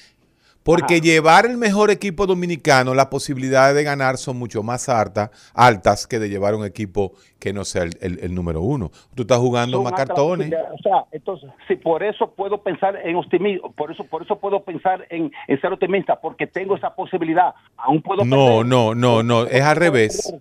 Porque Ajá. llevar el mejor equipo dominicano, las posibilidades de ganar son mucho más altas, altas que de llevar un equipo que no sea el, el- el número uno. Tú estás jugando son más cartones. O sea, entonces, sí, por eso puedo pensar en optimismo, por eso, por eso puedo pensar en, en ser optimista, porque tengo esa posibilidad. Aún puedo No, perder. no, no, no, es al revés.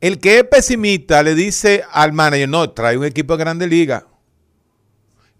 El que es pesimista le dice al manager, no, trae un equipo de grande liga.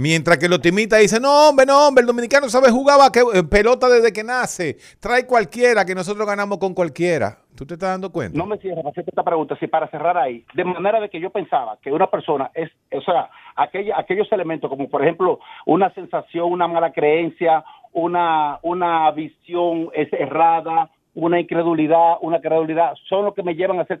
Mientras que el optimista dice, no, hombre, no, hombre, el dominicano sabe jugar que- eh, pelota desde que nace. Trae cualquiera, que nosotros ganamos con cualquiera. ¿Tú te estás dando cuenta? No me cierres hacerte esta pregunta, si para cerrar ahí, de manera de que yo pensaba que una persona es, o sea, aquella, aquellos elementos como por ejemplo una sensación, una mala creencia, una, una visión es errada, una incredulidad, una credulidad, son los que me llevan a ser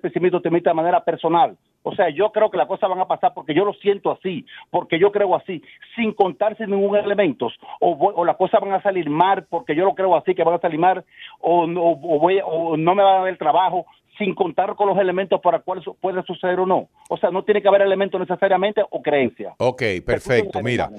pesimista optimista de manera personal. O sea, yo creo que las cosas van a pasar porque yo lo siento así, porque yo creo así, sin contarse ningún elemento, o, voy- o las cosas van a salir mal porque yo lo creo así, que van a salir mal, o, no- o voy, o no me va a dar el trabajo, sin contar con los elementos para cuáles puede suceder o no. O sea, no tiene que haber elementos necesariamente o creencia. Ok, perfecto. Mira,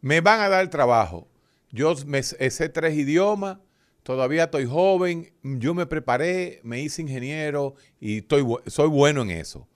me van a dar trabajo. Yo me sé tres idiomas, todavía estoy joven, yo me preparé, me hice ingeniero y estoy, soy bueno en eso.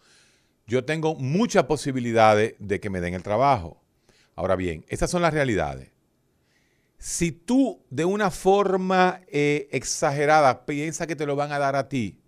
Yo tengo muchas posibilidades de que me den el trabajo. Ahora bien, estas son las realidades. Si tú de una forma eh, exagerada piensas que te lo van a dar a ti,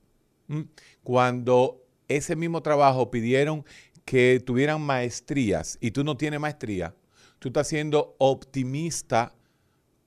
cuando ese mismo trabajo pidieron que tuvieran maestrías y tú no tienes maestría, tú estás siendo optimista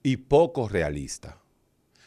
y poco realista.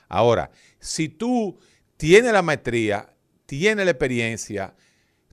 Ahora, si tú tienes la maestría, tienes la experiencia,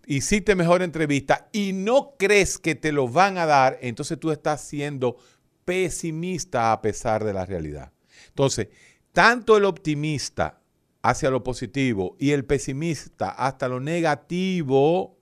hiciste mejor entrevista y no crees que te lo van a dar, entonces tú estás siendo pesimista a pesar de la realidad. Entonces, tanto el optimista hacia lo positivo y el pesimista hasta lo negativo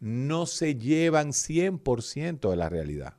no se llevan 100% de la realidad.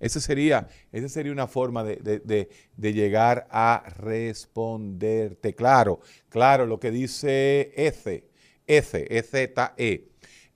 Esa sería, esa sería una forma de, de- de- de llegar a responderte. Claro, claro, lo que dice Eze, Eze, E-Z-E,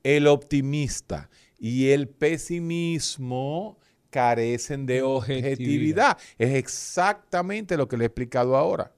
el optimista y el pesimismo carecen de Objetividad. objetividad. Es exactamente lo que le he explicado ahora.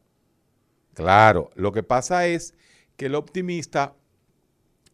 Claro, lo que pasa es que el optimista,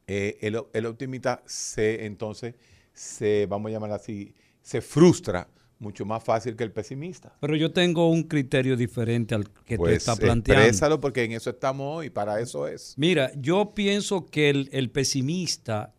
eh, el, el optimista se, entonces, se, vamos a llamarlo así, se frustra mucho más fácil que el pesimista. Pero yo tengo un criterio diferente al que tú Pues estás planteando. exprésalo porque en eso estamos hoy, para eso es. Mira, yo pienso que el, el pesimista,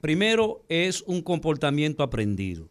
primero, es un comportamiento aprendido.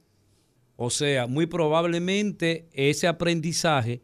O sea, muy probablemente ese aprendizaje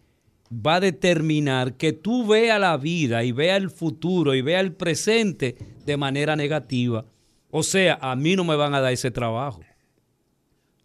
va a determinar que tú veas la vida y veas el futuro y veas el presente de manera negativa. O sea, a mí no me van a dar ese trabajo.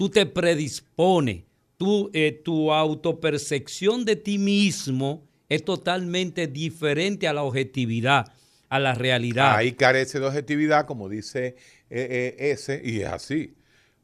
Tú te predispones, tú, eh, tu autopercepción de ti mismo es totalmente diferente a la objetividad, a la realidad. Ahí carece de objetividad, como dice eh, eh, ese, y es así.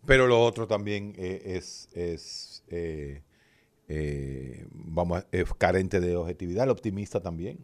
Pero lo otro también es, es, vamos, a- es carente de objetividad. El optimista también.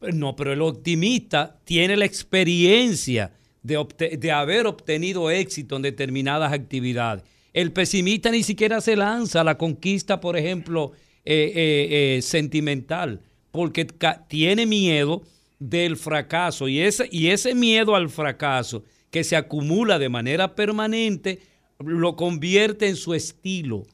No, pero el optimista tiene la experiencia de, de haber obtenido éxito en determinadas actividades. El pesimista ni siquiera se lanza a la conquista, por ejemplo, eh, eh, eh, sentimental, porque tiene miedo del fracaso y ese, y ese miedo al fracaso que se acumula de manera permanente lo convierte en su estilo,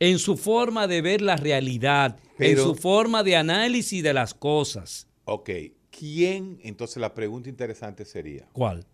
en su forma de ver la realidad, Pero- en su forma de análisis de las cosas. Ok, ¿quién? Entonces la pregunta interesante sería, ¿Cuál?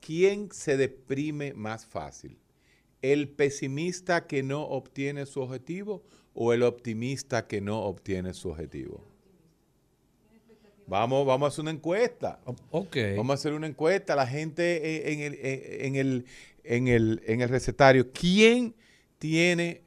¿quién se deprime más fácil? ¿El pesimista que no obtiene su objetivo o el optimista que no obtiene su objetivo? Vamos, vamos a hacer una encuesta. Ok. Vamos a hacer una encuesta. La gente eh, en el, eh, en el, en el, en el recetario, ¿quién tiene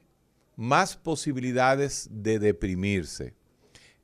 más posibilidades de deprimirse?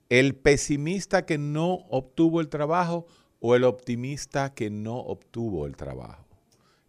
¿El pesimista que no obtuvo el trabajo o el optimista que no obtuvo el trabajo?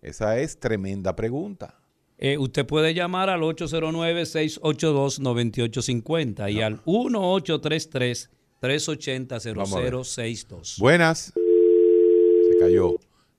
Esa es tremenda pregunta. Eh, usted puede llamar al 809-682-9850 y al 1833-380-0062. Buenas. Se cayó.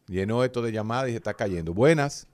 Llenó esto de llamadas y se está cayendo. Buenas.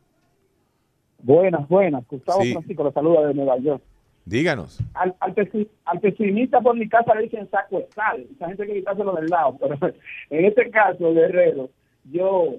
Buenas, buenas. Gustavo Sí. Francisco lo saluda de Nueva York. Díganos. Al, al, pesi- al pesimista por mi casa le dicen saco de sal. Esa gente que quitárselo del lado. Pero en este caso, Guerrero, yo,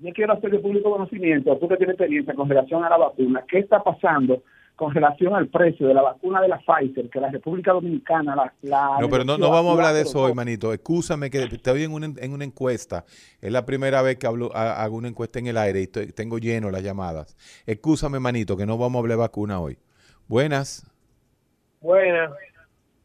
yo quiero hacer de público conocimiento, tú que tienes experiencia con relación a la vacuna, ¿qué está pasando con relación al precio de la vacuna de la Pfizer, que la República Dominicana la... la No, pero no, vamos a hablar de hace eso hoy, manito. Excúsame que estoy en una, en una encuesta. Es la primera vez que hablo, ha- hago una encuesta en el aire y estoy- tengo lleno las llamadas. Excúsame, manito, que no vamos a hablar de vacuna hoy. Buenas. Buenas.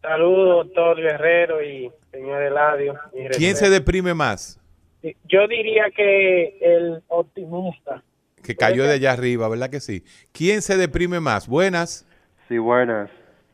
Saludos, doctor Guerrero y señor Eladio. ¿Quién se deprime más? Yo diría que el optimista. Que cayó de allá arriba, ¿verdad que sí? ¿Quién se deprime más? Buenas. Sí, buenas.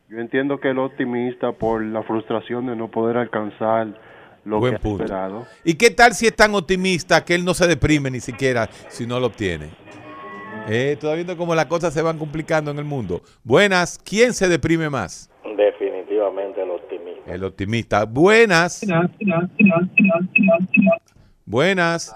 Yo entiendo que el optimista por la frustración de no poder alcanzar lo Buen que ha punto. esperado. ¿Y qué tal si es tan optimista que él no se deprime ni siquiera si no lo obtiene? Eh, todavía viendo cómo las cosas se van complicando en el mundo. Buenas, ¿quién se deprime más? Definitivamente el optimista. El optimista. Buenas. Buenas.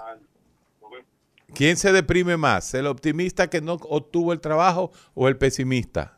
¿Quién se deprime más? ¿El optimista que no obtuvo el trabajo o el pesimista?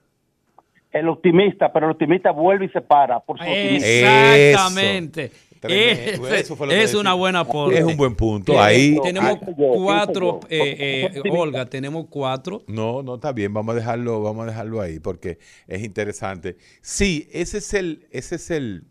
El optimista, pero el optimista vuelve y se para por su. Exactamente. Ese- Eso fue lo es una buena aporte. Es un buen punto. Ahí tenemos cuatro, eh, eh, Olga, tenemos cuatro. No, no está bien, vamos a dejarlo, vamos a dejarlo ahí porque es interesante. Sí, ese es el, ese es el,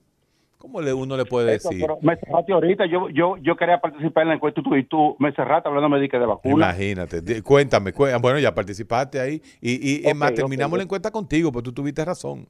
¿cómo le, uno le puede Eso, decir? pero me cerraste ahorita, yo, yo, yo quería participar en la encuesta y tú, y tú me cerraste hablándome de que de vacuna. Imagínate, cuéntame, cué- bueno, ya participaste ahí y, y es Ok, más, terminamos la encuesta contigo, pues tú tuviste razón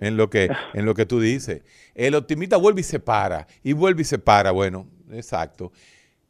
en lo que, en lo que tú dices. El optimista vuelve y se para, y vuelve y se para, bueno, exacto.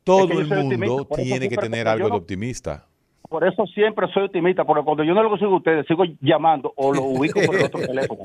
Todo el mundo tiene que tener algo de optimista. Por eso siempre soy optimista, porque cuando yo no lo consigo a ustedes, sigo llamando o lo ubico por el otro teléfono.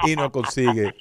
y no consigue.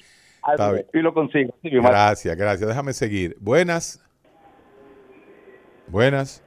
Está bien. y lo consigo. Sí. Gracias, gracias. Déjame seguir. Buenas. Buenas.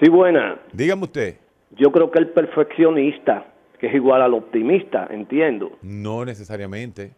Sí, buena. Dígame usted. Yo creo que el perfeccionista, que es igual al optimista, entiendo. No necesariamente.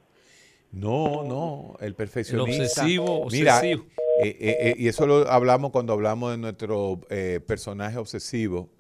No, no, el perfeccionista. obsesivo, Mira, obsesivo. eh, eh, eh, y eso lo hablamos cuando hablamos de nuestro eh, personaje obsesivo,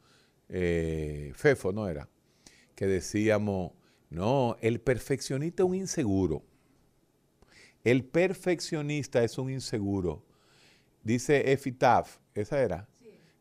eh, Fefo, ¿no era? Que decíamos, no, el perfeccionista es un inseguro. El perfeccionista es un inseguro. Dice Efitaf, esa era.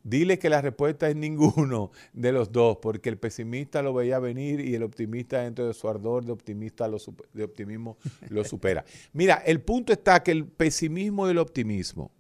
Dile que la respuesta es ninguno de los dos, porque el pesimista lo veía venir y el optimista dentro de su ardor de, optimista lo de optimismo lo supera. Mira, el punto está que el pesimismo y el optimismo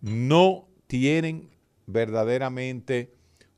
no tienen verdaderamente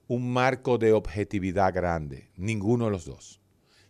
un marco de objetividad grande, ninguno de los dos.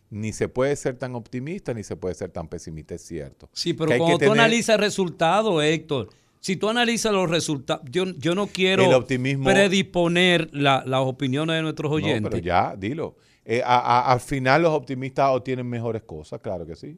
Ni se puede ser tan optimista ni se puede ser tan pesimista, es cierto. Sí, pero Que hay que cuando tú tener- analizas el resultado, Héctor, si tú analizas los resultados, yo, yo no quiero El optimismo- predisponer la- las opiniones de nuestros No, oyentes. pero ya, dilo. Eh, a- a- al final los optimistas obtienen mejores cosas, claro que sí.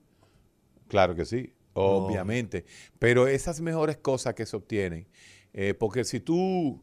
Claro que sí, obviamente. Pero esas mejores cosas que se obtienen, eh, porque si tú,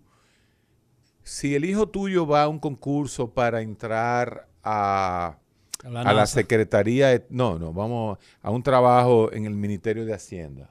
si el hijo tuyo va a un concurso para entrar a, A la a la NASA. Secretaría, de- no, no, vamos a un trabajo en el Ministerio de Hacienda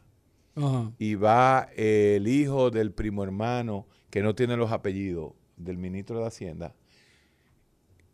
y va el hijo del primo hermano que no tiene los apellidos del ministro de Hacienda,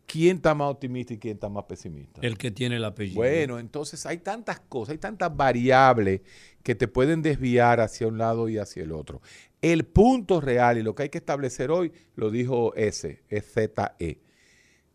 ¿quién está más optimista y quién está más pesimista? El que tiene el apellido. Bueno, entonces hay tantas cosas, hay tantas variables que te pueden desviar hacia un lado y hacia el otro. El punto real y lo que hay que establecer hoy, lo dijo ese, es ZE.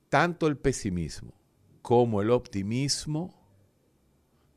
Tanto el pesimismo como el optimismo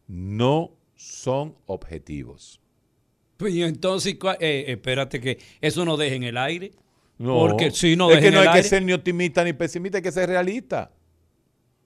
no son objetivos. Pues, entonces, eh, espérate que eso no deje en el aire. No, Porque si no es que no hay que ser ni optimista ni pesimista, hay que ser realista.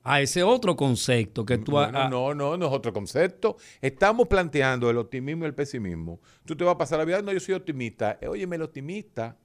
A ese otro concepto que tú... Bueno, ha- no, no, no es otro concepto. Estamos planteando el optimismo y el pesimismo. Tú te vas a pasar la vida, no, yo soy optimista. Eh, Óyeme, el optimista,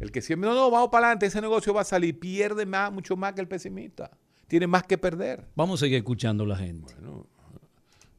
el que siempre, no, no, vamos para adelante, ese negocio va a salir, pierde más, mucho más que el pesimista. Tiene más que perder. Vamos a seguir escuchando a la gente.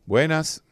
Buenas.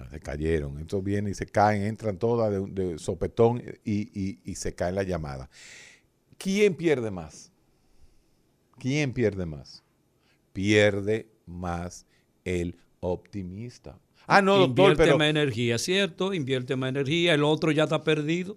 Ah, Se cayeron. Estos vienen y se caen, entran todas de, de sopetón y, y- y se caen la llamada. ¿Quién pierde más? ¿Quién pierde más? Pierde más el optimista. Ah, no, doctor, Invierte pero más energía, ¿cierto? Invierte más energía. El otro ya está perdido.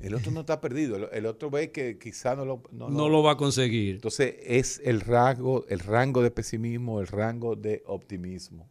El otro no está perdido. El, otro ve que quizá no lo, no No lo va a conseguir. Entonces es el rango, el rango de pesimismo, el rango de optimismo.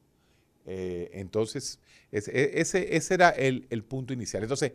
Eh, entonces, es- e- ese, ese era el, el punto inicial. Entonces,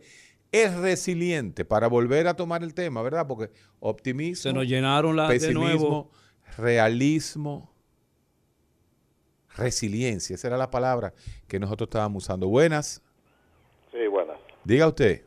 es resiliente para volver a tomar el tema, ¿verdad? Porque optimismo, Se nos llenaron la, de pesimismo, nuevo. realismo, resiliencia, esa era la palabra que nosotros estábamos usando. Buenas, Sí, buenas. diga usted.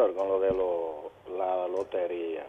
Doctor, con lo de lo- la lotería,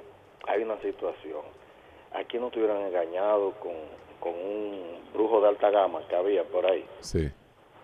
hay una situación. Aquí no estuvieran engañados con, con un brujo de alta gama que había por ahí. Sí.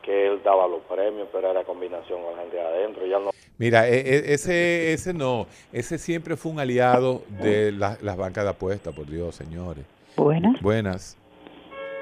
Que él daba los premios, pero era combinación con la gente de adentro. Ya no. Mira, e- e- ese, ese no, ese siempre fue un aliado de la- las bancas de apuestas, por Dios, señores. Buenas. Buenas.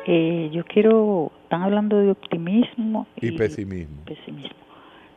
Eh, yo quiero, están hablando de optimismo Y pesimismo. pesimismo.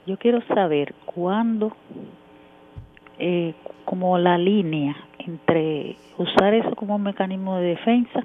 Yo quiero saber cuándo, eh, como la línea entre usar eso como mecanismo de defensa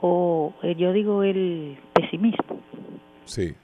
o eh, yo digo el pesimismo Sí.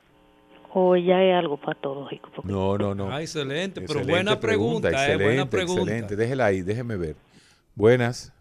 o ya es algo patológico. porque- No, no, no. Ah, excelente, pero Excelente buena pregunta, eh, excelente, buena pregunta. Excelente, déjela ahí, déjeme ver. Buenas.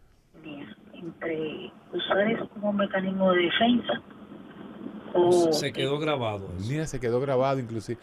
entre usar eso como mecanismo de defensa o Se quedó grabado. Mira, se quedó grabado, inclusive,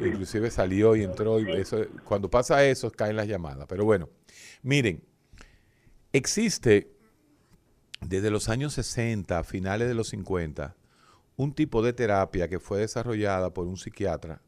inclusive salió y entró. Y eso, cuando pasa eso, caen las llamadas. Pero bueno, miren, existe desde los años 60, finales de los 50, un tipo de terapia que fue desarrollada por un psiquiatra,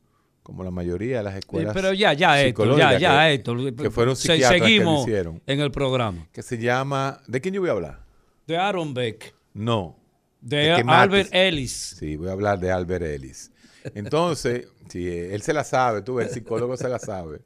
como la mayoría de las escuelas. pero ya, ya, Héctor, ya, ya, que- Héctor. Que fueron Se- psiquiatras seguimos que lo hicieron. en el programa. Que se llama. ¿De quién yo voy a hablar? De Aaron Beck. No. De que Albert. Ellis. Sí, voy a hablar de Albert Ellis. Entonces, sí, él se la sabe, tú, el psicólogo se la sabe.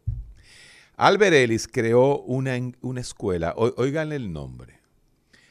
Albert Ellis creó una, una escuela, o- oigan el nombre,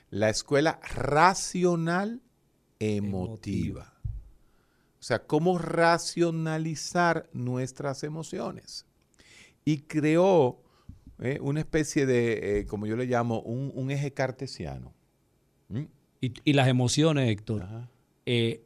la escuela racional emotiva. O sea, cómo racionalizar nuestras emociones. Y creó eh, una especie de, eh, como yo le llamo, un, un eje cartesiano. ¿Mm? Y, y las emociones, Héctor, eh,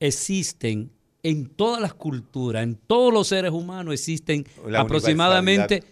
existen en todas las culturas, en todos los seres humanos existen La aproximadamente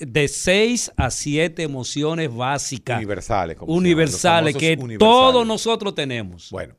de 6 a 7 emociones básicas. Universales. como llaman, Universales, los que todos nosotros tenemos. Bueno,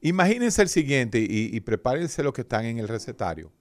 imagínense el siguiente y, y prepárense lo que están en el recetario.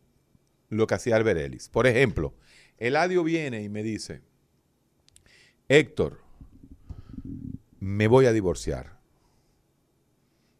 Lo que hacía Albert Ellis. Por ejemplo, Eladio viene y me dice, Héctor, me voy a divorciar.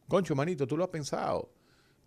Concho, manito, tú lo has pensado.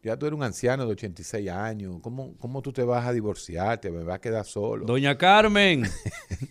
Ya tú eres un anciano de 86 años. ¿Cómo, cómo tú te vas a divorciar? Te me vas a quedar solo. Doña Carmen.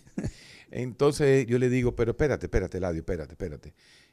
Entonces yo le digo, pero espérate, espérate, Eladio, espérate, espérate.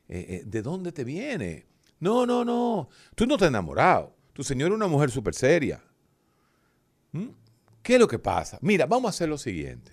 Eh, eh, ¿De dónde te viene? No, no, no. Tú no te has enamorado. Tu señora es una mujer súper seria. ¿Mm? ¿Qué es lo que pasa? Mira, vamos a hacer lo siguiente.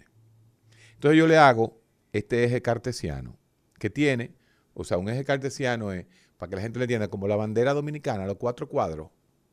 Entonces yo le hago este eje cartesiano que tiene, o sea, un eje cartesiano es, para que la gente lo entienda, como la bandera dominicana, los cuatro cuadros,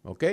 ¿ok?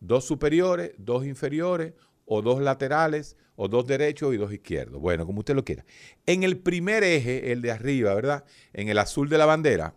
Dos superiores, dos inferiores, o dos laterales, o dos derechos y dos izquierdos. Bueno, como usted lo quiera. En el primer eje, el de arriba, ¿verdad? En el azul de la bandera,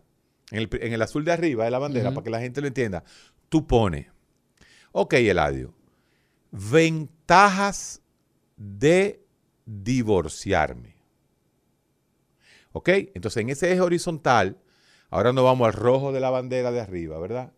en el, en el azul de arriba de la bandera, para que la gente lo entienda, tú pones, ok, Eladio, ventajas de divorciarme. ¿Ok? Entonces en ese eje horizontal, ahora nos vamos al rojo de la bandera de arriba, ¿verdad?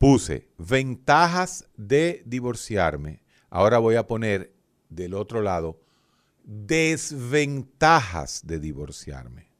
Puse ventajas de divorciarme. Ahora voy a poner del otro lado desventajas de divorciarme.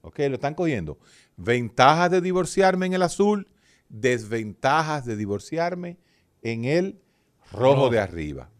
¿Ok? ¿Lo están cogiendo? Ventajas de divorciarme en el azul, desventajas de divorciarme en el rojo, Rojo. de arriba.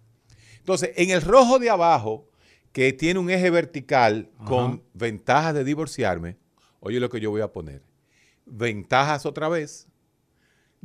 Entonces, en el rojo de abajo, que tiene un eje vertical con ventajas de divorciarme, oye lo que yo voy a poner. Ventajas otra vez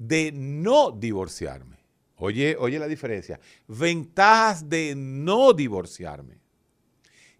de no divorciarme. Oye, oye la diferencia. Ventajas de no divorciarme.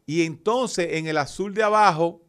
Y entonces en el azul de abajo,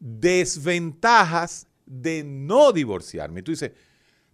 desventajas de no divorciarme. Y tú dices,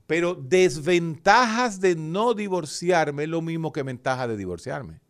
pero desventajas de no divorciarme es lo mismo que ventajas de divorciarme.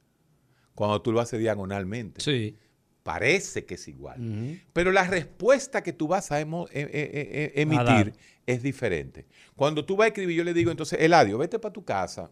Cuando tú lo haces diagonalmente. Sí. Parece que es igual. Pero la respuesta que tú vas a, e- e- e- A emitir es diferente. Cuando tú vas a escribir, yo le digo, entonces, Eladio, vete para tu casa,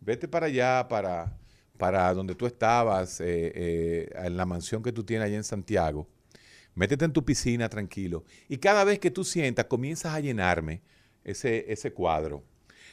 vete para allá, para, para donde tú estabas, eh, eh, en la mansión que tú tienes allá en Santiago. Métete en tu piscina tranquilo. Y cada vez que tú sientas, comienzas a llenarme ese, ese cuadro.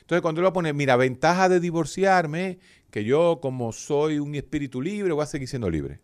Entonces, cuando lo voy a poner, mira, ventaja de divorciarme, que yo como soy un espíritu libre, voy a seguir siendo libre.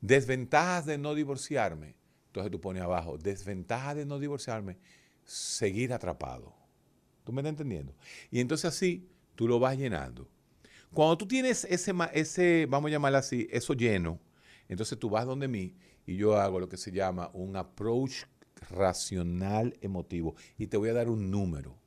Desventajas de no divorciarme. Entonces tú pones abajo, desventajas de no divorciarme, seguir atrapado. ¿Tú me estás entendiendo? Y entonces así tú lo vas llenando. Cuando tú tienes ese, ese vamos a llamarlo así, eso lleno, entonces tú vas donde mí y yo hago lo que se llama un approach racional emotivo. Y te voy a dar un número.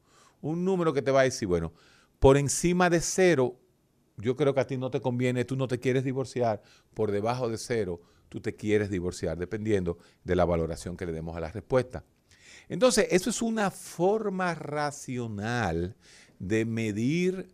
Un número que te va a decir, bueno, por encima de cero, yo creo que a ti no te conviene, tú no te quieres divorciar. Por debajo de cero, tú te quieres divorciar, dependiendo de la valoración que le demos a la respuesta. Entonces, eso es una forma racional de medir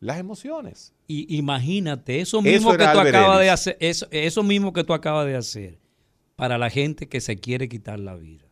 las emociones. Y imagínate, eso mismo que tú acabas de hacer, eso, eso mismo que tú acabas de hacer para la gente que se quiere quitar la vida.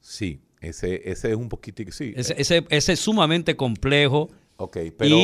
Sí, ese, ese es un poquito, sí. Ese, ese, ese es sumamente complejo. Ok, pero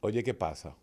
oye, ¿qué pasa?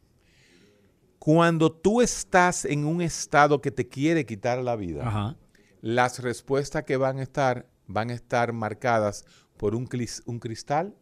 Cuando tú estás en un estado que te quiere quitar la vida, las respuestas que van a estar van a estar marcadas por un, un cristal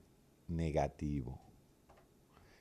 negativo.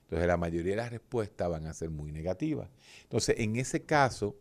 Entonces la mayoría de las respuestas van a ser muy negativas. Entonces, en ese caso,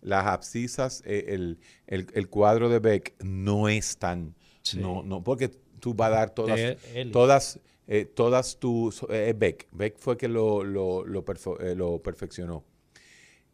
las abscisas, eh, el, cuadro de Beck no es tan, no, no, porque tú vas a dar todas, todas, eh, todas tus, eh, Beck, Beck fue que lo, lo, lo, perfeccionó.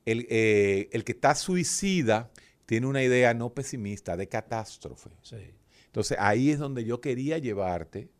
El, el, que está suicida tiene una idea no pesimista, de catástrofe. Entonces ahí es donde yo quería llevarte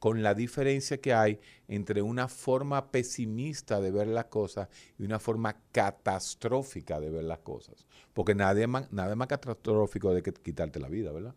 con la diferencia que hay entre una forma pesimista de ver las cosas y una forma catastrófica de ver las cosas. Porque nada es más, nada más catastrófico de que quitarte la vida, ¿verdad?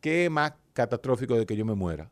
¿Qué es más catastrófico de que yo me muera?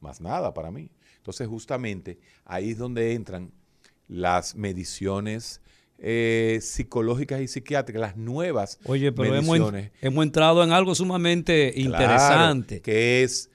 Más nada para mí. Entonces, justamente ahí es donde entran las mediciones eh, psicológicas y psiquiátricas, las nuevas Oye, pero mediciones. Hemos, hemos entrado en algo sumamente interesante. Que es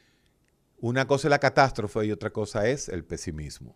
una cosa es la catástrofe y otra cosa es el pesimismo.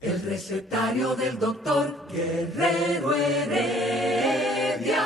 El recetario del doctor Guerrero Heredia.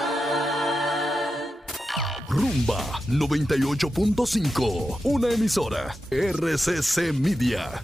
Rumba 98.5, una emisora RCC Media.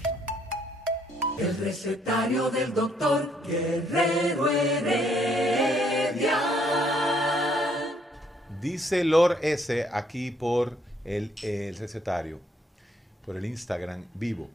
El recetario del doctor Guerrero Heredia. Dice Lord S aquí por el, el recetario por el Instagram vivo.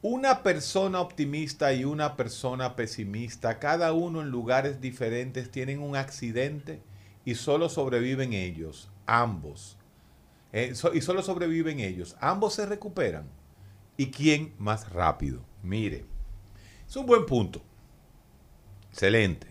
Una persona optimista y una persona pesimista, cada uno en lugares diferentes, tienen un accidente y solo sobreviven ellos, ambos. Eh, y solo sobreviven ellos. Ambos se recuperan. ¿Y quién más rápido? Mire, es un buen punto. Excelente.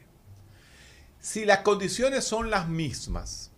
Si las condiciones son las mismas,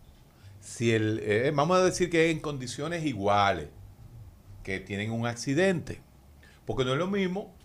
si el, eh, vamos a decir que en condiciones iguales, que tienen un accidente. Porque no es lo mismo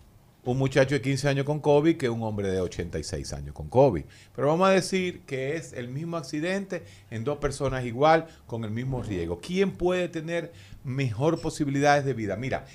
un muchacho de 15 años con COVID que un hombre de 86 años con COVID. Pero vamos a decir que es el mismo accidente en dos personas igual, con el mismo riesgo. ¿Quién puede tener mejor posibilidades de vida? Mira,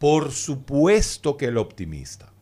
por supuesto que el optimista.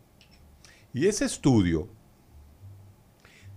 Y ese estudio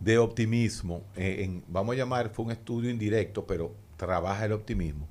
de optimismo, eh, vamos a llamar, fue un estudio indirecto, pero trabaja el optimismo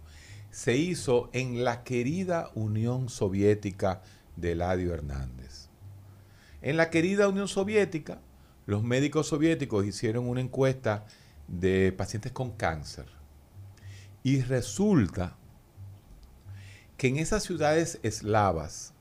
se hizo en la querida Unión Soviética de Eladio Hernández. En la querida Unión Soviética, los médicos soviéticos hicieron una encuesta de pacientes con cáncer. Y resulta que en esas ciudades eslavas,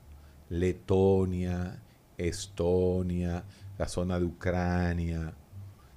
Letonia, Estonia, la zona de Ucrania,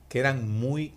que eran muy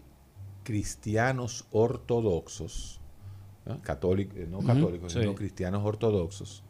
cristianos ortodoxos, católicos, no católicos, sino cristianos ortodoxos.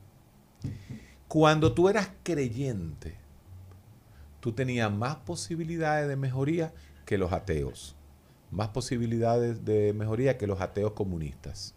Cuando tú eras creyente, tú tenías más posibilidades de mejoría que los ateos, más posibilidades de mejoría que los ateos comunistas.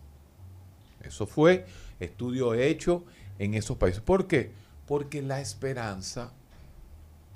Eso fue estudio hecho en esos países. ¿Por qué? Porque la esperanza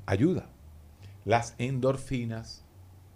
ayuda. Las endorfinas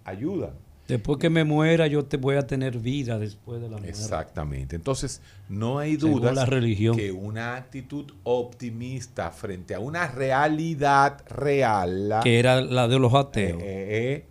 ayudan. Después que me muera, yo te voy a tener vida después de la muerte. Exactamente. Entonces, no hay duda que una actitud optimista frente a una realidad real, que era la de los ateos, eh, eh,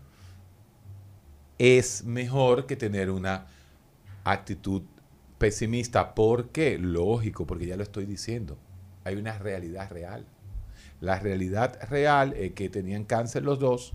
es mejor que tener una actitud pesimista. ¿Por qué? Lógico, porque ya lo estoy diciendo. Hay una realidad real. La realidad real es que tenían cáncer los dos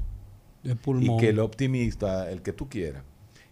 y que el optimista, el que tú quieras,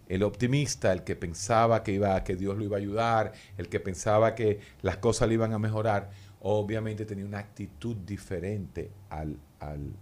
el optimista, el que pensaba que, iba, que Dios lo iba a ayudar, el que pensaba que las cosas le iban a mejorar, obviamente tenía una actitud diferente al, al,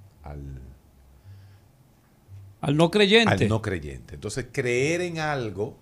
Al no creyente. Al no creyente. Entonces, creer en algo,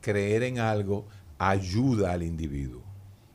creer en algo ayuda al individuo.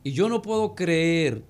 Y yo no puedo creer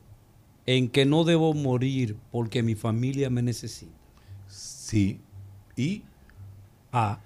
en que no debo morir porque mi familia me necesita. Sí. Y Ah,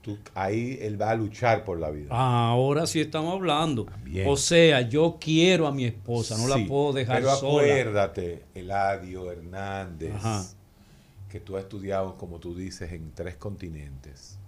tú, ahí él va a luchar por la vida. ahora sí estamos hablando. Bien. O sea, yo quiero a mi esposa, no Sí, la puedo dejar Pero sola. acuérdate, Eladio Hernández, Ajá. que tú has estudiado, como tú dices, en tres continentes.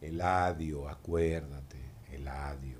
Eladio, acuérdate, Eladio.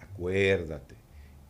Acuérdate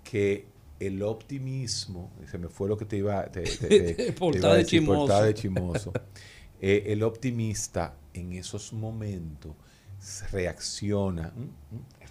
que el optimismo, se me fue lo que te iba, te, te- te- te Portada iba a de decir, chismoso. portada de chismoso. Eh, el optimista en esos momentos reacciona,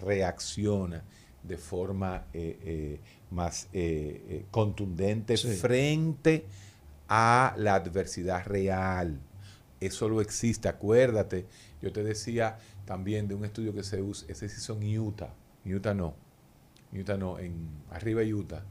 reacciona de forma eh, eh, más eh, contundente Sí. frente a la adversidad real. Eso lo existe, acuérdate. Yo te decía también de un estudio que se usa, ese se hizo en Utah, Utah no, Utah no, en arriba Utah,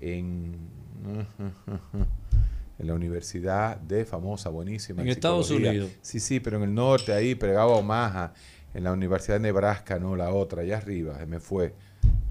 en, en la universidad de famosa, buenísima. En Estados. Unidos. Sí, sí, pero en el norte, ahí, pegado a Omaha, en la Universidad de Nebraska, no, la otra, allá arriba, se me fue.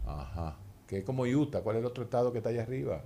Ajá. Que es como Utah, ¿cuál es el otro estado que está allá arriba?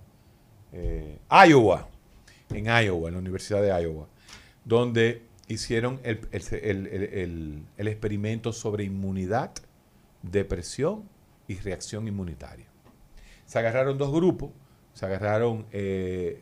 Eh, Iowa, en Iowa, en la Universidad de Iowa, donde hicieron el, experimento sobre inmunidad, depresión y reacción inmunitaria. Se agarraron dos grupos, se agarraron, eh,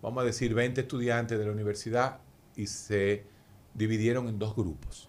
vamos a decir, 20 estudiantes de la universidad y se dividieron en dos grupos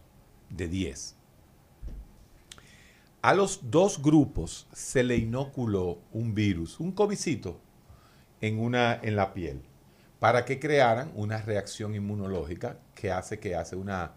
de 10. A los dos grupos se le inoculó un virus, un covicito, en, una, en la piel, para que crearan una reacción inmunológica que hace que hace una,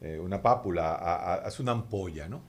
eh, una pápula, a- a- hace una ampolla, ¿no?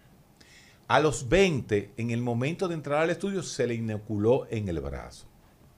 A los 20, en el momento de entrar al estudio, se le inoculó en el brazo.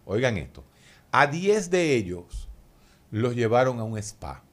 Oigan esto. A 10 de ellos los llevaron a un spa.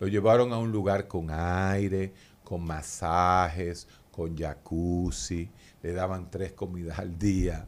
Los llevaron a un lugar con aire, con masajes, con jacuzzi. Le daban tres comidas al día.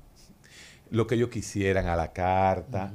Lo que ellos quisieran a la carta.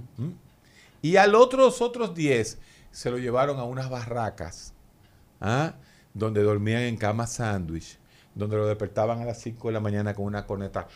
Y a otros, otros 10 se lo llevaron a unas barracas ¿ah? donde dormían en cama sándwich, donde lo despertaban a las 5 de la mañana con una corneta.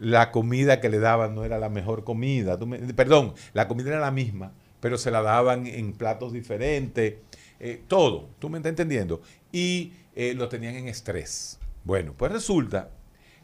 La comida que le daban no era la mejor comida. Perdón, la comida era la misma, pero se la daban en platos diferentes. eh, todo, tú me estás entendiendo. Y eh, lo tenían en estrés. Bueno, pues resulta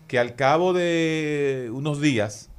que al cabo de unos días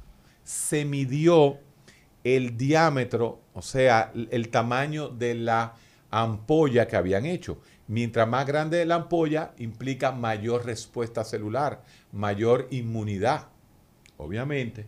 se midió el diámetro, o sea, el- tamaño de la ampolla que habían hecho. Mientras más grande la ampolla, implica mayor respuesta celular, mayor inmunidad. Obviamente,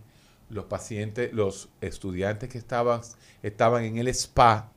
los pacientes, los estudiantes que estaban, estaban en el spa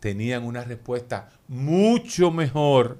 tenían una respuesta mucho mejor.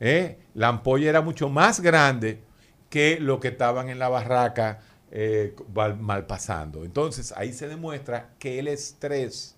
¿eh? La ampolla era mucho más grande que lo que estaban en la barraca eh, mal, pasando. Entonces, ahí se demuestra que el estrés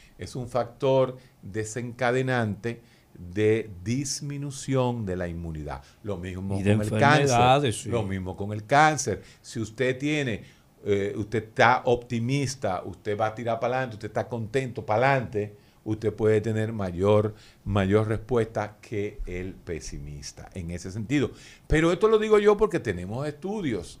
es un factor desencadenante de disminución de la inmunidad. Lo mismo Y con el cáncer. sí. Lo mismo con el cáncer. Si usted tiene, eh, usted está optimista, usted va a tirar para adelante, usted está contento para adelante, usted puede tener mayor, mayor respuesta que el pesimista en ese sentido. Pero esto lo digo yo porque tenemos estudios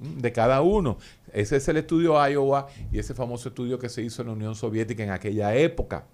de cada uno. Ese es el estudio Iowa y ese famoso estudio que se hizo en la Unión Soviética en aquella época.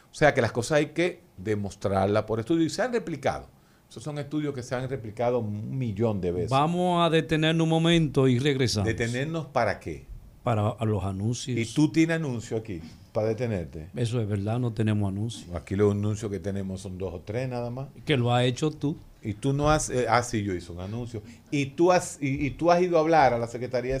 O sea que las cosas hay que demostrarlas por estudio y se han replicado. Esos son estudios que se han replicado un millón de veces. Vamos a detenernos un momento y regresamos. ¿Detenernos para qué? Para los anuncios. Y tú tienes anuncio aquí para detenerte. Eso es verdad, no tenemos anuncios. Aquí los anuncios que tenemos son dos o tres nada más. Que lo has hecho tú. Y tú no has... eh, ah, sí, yo hice un anuncio. Y tú has, y, y tú has ido a hablar a la Secretaría de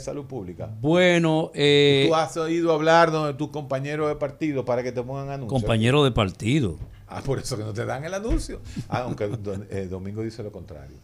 Salud Pública. Bueno, eh, tú has ido a hablar donde tus compañeros de partido para que te pongan anuncios. compañero de partido. Ah, por eso que no te dan el anuncio. Ah, aunque eh, Domingo dice lo contrario.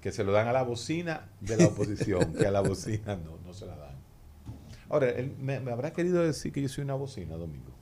Que se lo dan a la bocina de la oposición, que a la bocina no, no se la dan. Ahora, él me, me habrá querido decir que yo soy una bocina, Domingo.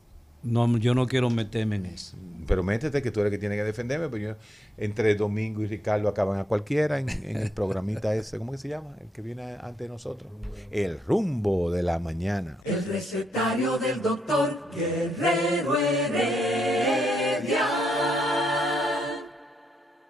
No, yo no quiero meterme en eso. Pero métete que tú eres el que tiene que defenderme, pero yo, entre Domingo y Ricardo acaban a cualquiera en, en el programita ese, ¿cómo que se llama? El que viene antes de nosotros. El rumbo de la mañana. El recetario del doctor Guerrero Heredia.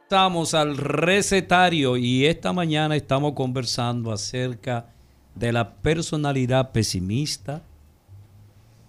Estamos al recetario y esta mañana estamos conversando acerca de la personalidad pesimista,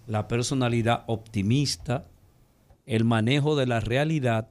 la personalidad optimista, el manejo de la realidad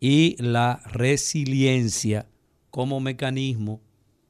y la resiliencia como mecanismo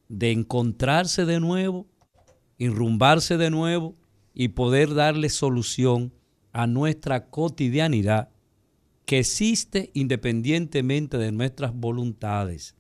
de encontrarse de nuevo, enrumbarse de nuevo y poder darle solución a nuestra cotidianidad que existe independientemente de nuestras voluntades.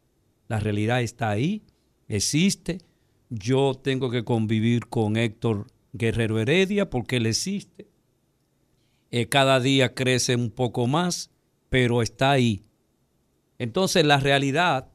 La realidad está ahí, existe. Yo tengo que convivir con Héctor Guerrero Heredia porque él existe. Eh, cada día crece un poco más, pero está ahí. Entonces la realidad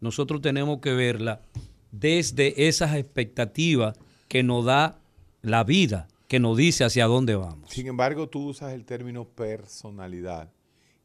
nosotros tenemos que verla desde esas expectativas que nos da la vida, que nos dice hacia dónde vamos. Sin embargo, tú usas el término personalidad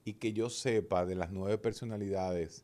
y que yo sepa de las nueve personalidades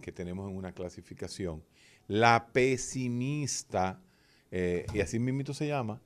que tenemos en una clasificación, la pesimista, eh, y así mismo se llama,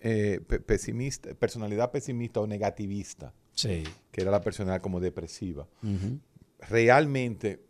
eh, pe- pesimista, personalidad pesimista o negativista, Sí. que era la personalidad como depresiva. Realmente,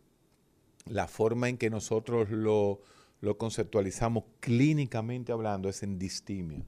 la forma en que nosotros lo, lo conceptualizamos clínicamente hablando es en distimia.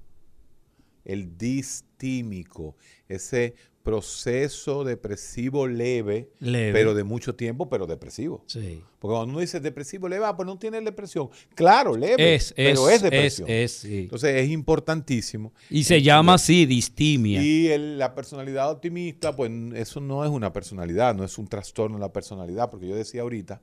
El distímico, ese proceso depresivo leve, Leve. pero de mucho tiempo, pero depresivo. Sí. Porque cuando uno dice depresivo leve, ah, pues no tiene depresión. Claro, leve, Es, pero es, es, depresión. es, es, sí. Entonces es importantísimo. Y se llama así distimia. Y el- la personalidad optimista, pues eso no es una personalidad, no es un trastorno de la personalidad, porque yo decía ahorita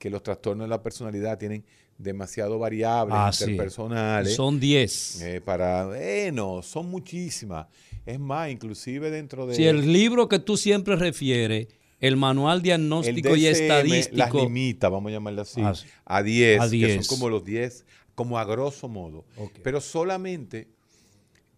que los trastornos de la personalidad tienen demasiado variables Ah, sí. interpersonales. Son 10. eh, para, bueno, son muchísimas. Es más, inclusive dentro de... Si el libro que tú siempre refieres, el manual el diagnóstico y DSM las estadístico, limita, vamos a llamarle así, Ah, a 10, A que 10. son como los 10, como a grosso modo. Pero solamente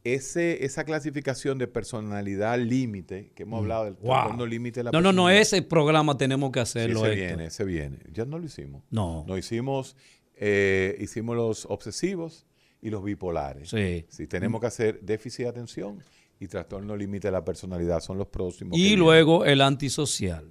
ese, esa clasificación de personalidad límite, que hemos hablado del Mm. Wow. trastorno límite de la No, no, no, ese programa tenemos que Sí, hacerlo. ese Héctor. viene, ese viene. Ya no lo hicimos. No. No hicimos, eh, hicimos los obsesivos y los bipolares. Sí. tenemos que hacer déficit de atención y trastorno límite de la personalidad. Son los próximos. Y vienen. luego el antisocial.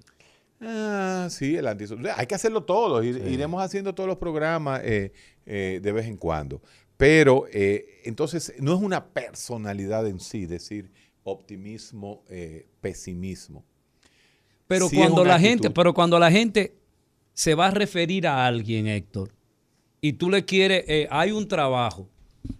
Ah, sí, el antisocial. Hay que hacerlo todo. Ir- Iremos haciendo todos los programas eh, eh, de vez en cuando. Pero eh, entonces no es una personalidad en sí, decir optimismo, eh, pesimismo. Pero Sí cuando la gente, pero cuando la gente se va a referir a alguien, Héctor, y tú le quieres, eh, hay un trabajo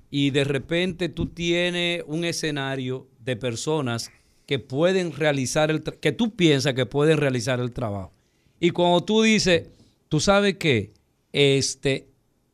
y de repente tú tienes un escenario de personas que pueden realizar el, que tú piensas que pueden realizar el trabajo. Y cuando tú dices, tú sabes que este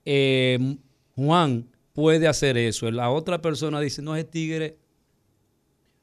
eh, Juan puede hacer eso, la otra persona dice, no, ese tigre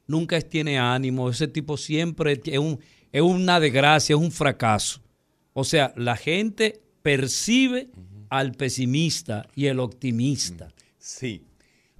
nunca tiene ánimo, ese tipo siempre es, un, es una desgracia, es un fracaso. O sea, la gente percibe al pesimista y el optimista. Sí.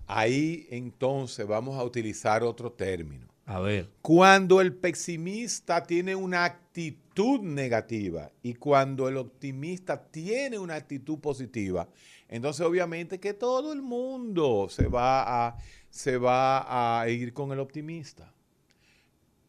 Ahí entonces vamos a utilizar otro término. A ver. Cuando el pesimista tiene una actitud negativa y cuando el optimista tiene una actitud positiva, entonces obviamente que todo el mundo se va a, se va a ir con el optimista.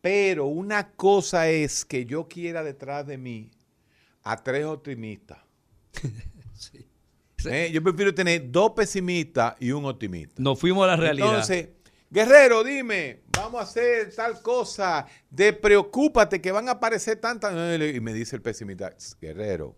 Pero una cosa es que yo quiera detrás de mí a tres optimistas. Eh, Yo prefiero tener dos pesimistas y un optimista. Nos fuimos a la realidad. Entonces, Guerrero, dime, vamos a hacer tal cosa, de preocúpate que van a aparecer tantas. Y me dice el pesimista, Guerrero,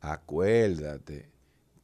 acuérdate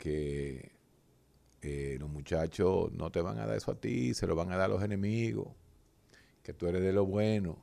que eh, los muchachos no te van a dar eso a ti, se lo van a dar a los enemigos, que tú eres de lo bueno,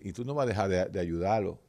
y tú no vas a dejar de, de ayudarlo.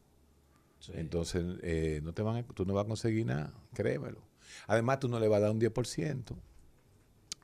Entonces, eh, no te van a- tú no vas a conseguir nada, créemelo. Además, tú no le vas a dar un 10%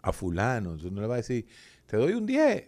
a fulano, tú no le vas a decir, te doy un 10.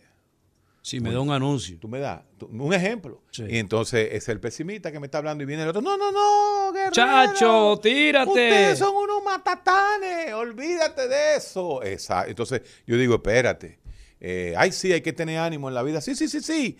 Si me da un anuncio. Tú me das un ejemplo. Sí. Y entonces es el pesimista que me está hablando y viene el otro, no, no, no, guerrero. Chacho, tírate. Ustedes son unos matatanes, olvídate de eso. Exacto. Entonces yo digo, espérate, eh, ay, sí, hay que tener ánimo en la vida. Sí, sí, sí, sí.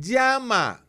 Llama,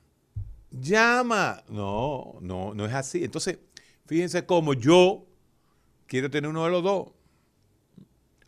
llama. No, no, no es así. Entonces, fíjense cómo yo quiero tener uno de los dos.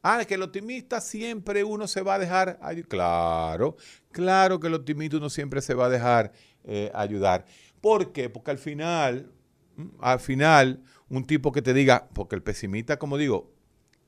Ah, que el optimista siempre uno se va a dejar ayudar. Claro, claro que el optimista uno siempre se va a dejar eh, ayudar. ¿Por qué? Porque al final, mm, al final, un tipo que te diga, porque el pesimista, como digo,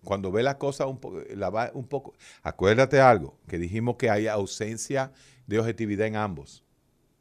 cuando ve las cosas un, la va un poco, acuérdate algo, que dijimos que hay ausencia de objetividad en ambos.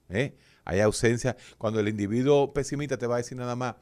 ¿eh? Hay ausencia, cuando el individuo pesimista te va a decir nada más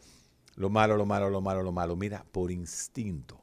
lo malo, lo malo, lo malo, lo malo. Mira, por instinto,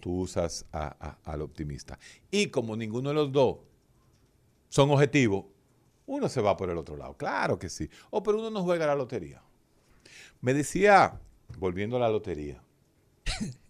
tú usas a- a- al optimista. Y como ninguno de los dos son objetivos, uno se va por el otro lado. Claro que sí. O pero uno no juega a la lotería. Me decía, volviendo a la lotería,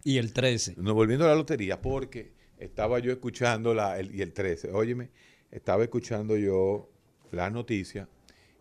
Y el 13. no, volviendo a la lotería, porque estaba yo escuchando la, el, y el 13, óyeme, estaba escuchando yo la noticia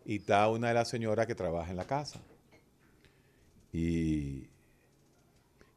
y está una de las señoras que trabaja en la casa. Y,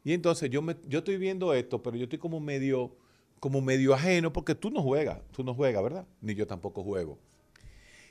y entonces yo, me, yo estoy viendo esto, pero yo estoy como medio, como medio ajeno, porque tú no juegas, tú no juegas, ¿verdad? Ni yo tampoco juego.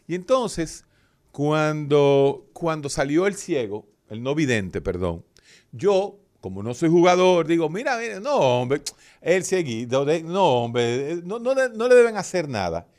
Y entonces, cuando, cuando salió el ciego, el no vidente, perdón, yo, como no soy jugador, digo, mira, mira, no, hombre, el cieguito, de- no, hombre, eh, no, no no le deben hacer nada.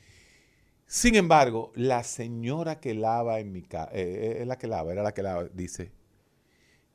Sin embargo, la señora que lava en mi casa, es la que lava, era la que lava, dice,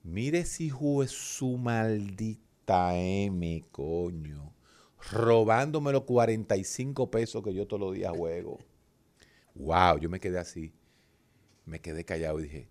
mire si es su maldita M, coño, robándome los 45 pesos que yo todos los días juego. Wow, yo me quedé así, me quedé callado y dije,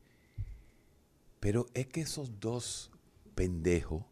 pero es que esos dos pendejos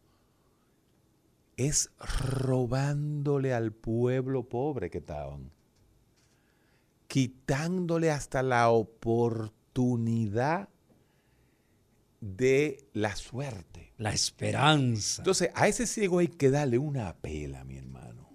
es robándole al pueblo pobre que estaban, quitándole hasta la oportunidad de la suerte. La esperanza. Entonces, a ese ciego hay que darle una pela, mi hermano.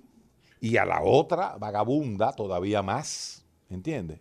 Y a la otra, vagabunda, todavía más. ¿Entiendes?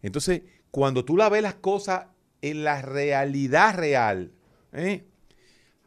Entonces, cuando tú la ves las cosas en la realidad real, ¿eh?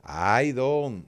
ay, don,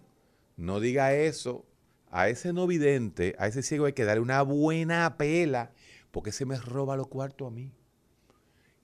no diga eso. A ese no vidente, a ese ciego hay que darle una buena pela, porque se me roba los cuartos a mí.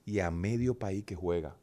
Y a medio país que juega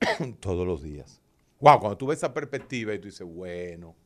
todos los días. Wow, cuando tú ves esa perspectiva y tú dices, bueno.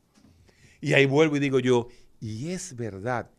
Y ahí vuelvo y digo yo, y es verdad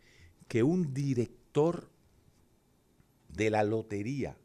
que un director de la lotería,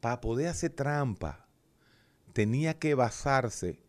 para poder hacer trampa, tenía que basarse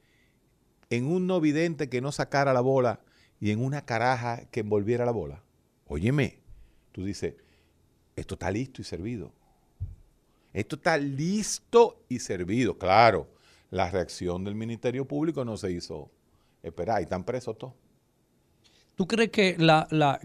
en un no vidente que no sacara la bola y en una caraja que envolviera la bola. Óyeme, tú dices, esto está listo y servido. Esto está listo y servido. Claro, la reacción del Ministerio Público no se hizo esperar y están presos todos. ¿Tú crees que la, la,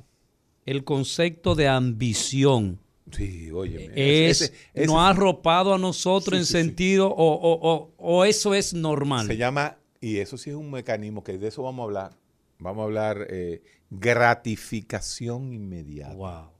el concepto de ambición Sí, óyeme. es, ese- ese- nos ha arropado a nosotros Sí, en sí. sentido o, o- o- o eso es normal? Se llama, y eso sí es un mecanismo que de eso vamos a hablar. Vamos a hablar eh, gratificación inmediata. Wow.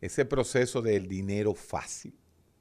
Ese proceso del dinero fácil.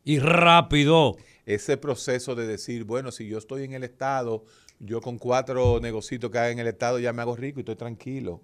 Y rápido. Ese proceso de decir, bueno, si yo estoy en el Estado, yo con cuatro negocios que haga en el Estado ya me hago rico y estoy tranquilo.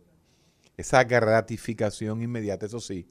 Esa gratificación inmediata, eso sí.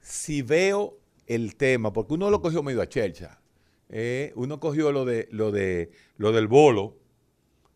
Si veo el tema, porque uno lo cogió medio a chelcha, eh, uno cogió lo de lo de lo del bolo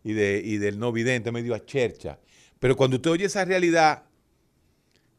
y de y del no vidente medio a chercha. Pero cuando usted oye esa realidad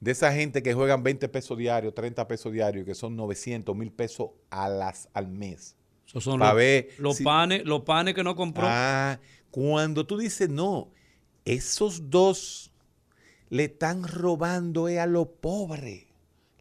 de esa gente que juegan 20 pesos diarios, 30 pesos diarios, que son 900 mil pesos a las, al mes. Esos son los, ver los si- panes, los panes que no compró. Ah, cuando tú dices, no, esos dos le están robando eh, a los pobres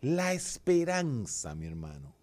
la esperanza, mi hermano.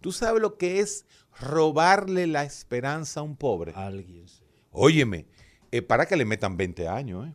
¿Tú sabes lo que es robarle la esperanza a un pobre? Alguien. Óyeme, eh, para que le metan 20 años, ¿eh?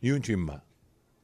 Y un chin más.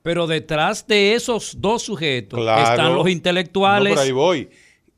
Pero detrás de esos dos sujetos Claro. están los intelectuales. No, por ahí voy.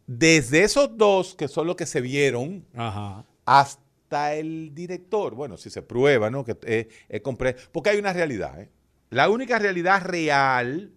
Desde esos dos, que son los que se vieron, hasta el director, bueno, si se prueba, ¿no? Que es, es compre- Porque hay una realidad, ¿eh? La única realidad real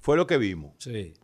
fue lo que vimos. Sí.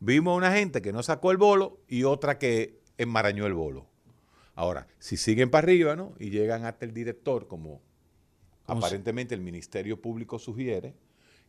Vimos a una gente que no sacó el bolo y otra que enmarañó el bolo. Ahora, si siguen para arriba, ¿no? Y llegan hasta el director, como aparentemente el Ministerio Público sugiere,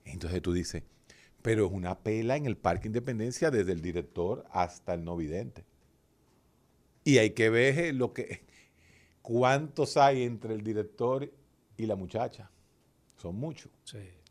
entonces tú dices, Pero es una pela en el Parque Independencia desde el director hasta el no vidente. Y hay que ver eh, lo que, cuántos hay entre el director y la muchacha. Son muchos.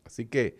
Así que,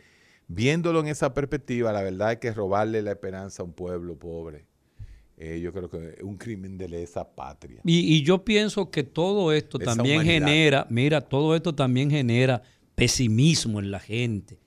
viéndolo en esa perspectiva, la verdad es que robarle la esperanza a un pueblo pobre, eh, yo creo que es un crimen de lesa patria. Y, y yo pienso que todo esto Esa también humanidad. genera, mira, todo esto también genera pesimismo en la gente.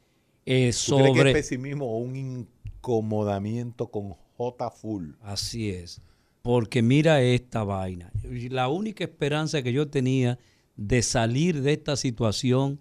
Eh, ¿Tú crees que sobre es pesimismo o un incomodamiento con J full? Así es. Porque mira esta vaina. La única esperanza que yo tenía de salir de esta situación,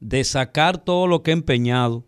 de sacar todo lo que he empeñado,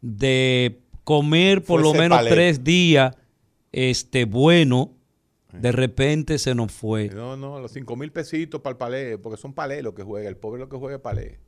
de comer por lo menos tres días este, bueno, de repente se nos fue. No, no, los 5 mil pesitos para el palé, porque son palé lo que juega, el pobre lo que juega es palé.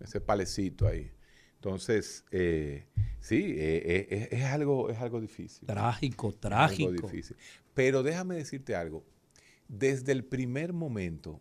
Ese palecito ahí. Entonces, eh, sí, eh, eh, es, es algo, es algo difícil. Trágico, trágico. algo difícil. Pero déjame decirte algo. Desde el primer momento,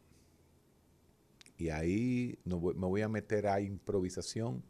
y ahí no voy- me voy a meter a improvisación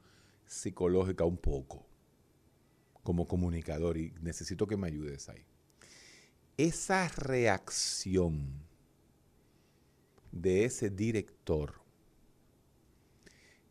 psicológica un poco, como comunicador, y necesito que me ayudes ahí. Esa reacción de ese director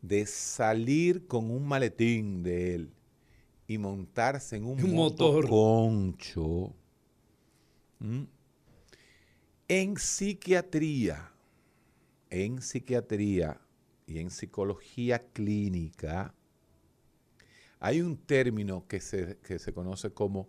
de salir con un maletín de él y montarse en un, Un motor. motoconcho, ¿m? en psiquiatría, en psiquiatría y en psicología clínica, hay un término que se, que se conoce como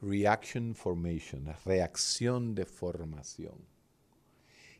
reaction formation, reacción de formación,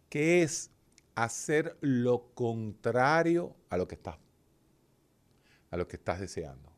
que es hacer lo contrario a lo que estás, a lo que estás deseando.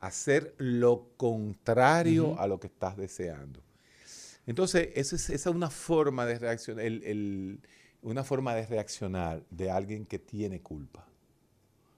Hacer lo contrario a lo que estás deseando. Entonces, esa es, esa es una forma de reaccionar, el- el- una forma de reaccionar de alguien que tiene culpa.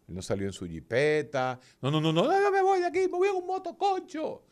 Él no salió en su jipeta. No, no, no, no, no, me voy de aquí, me voy en un motoconcho.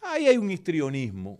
Ahí hay un histrionismo.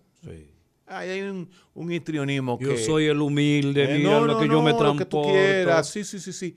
Ahí hay un, un histrionismo Yo soy el humilde, Eh, mira no, lo no, que yo me no, lo que tú transporto. quieras. Sí, sí, sí, sí.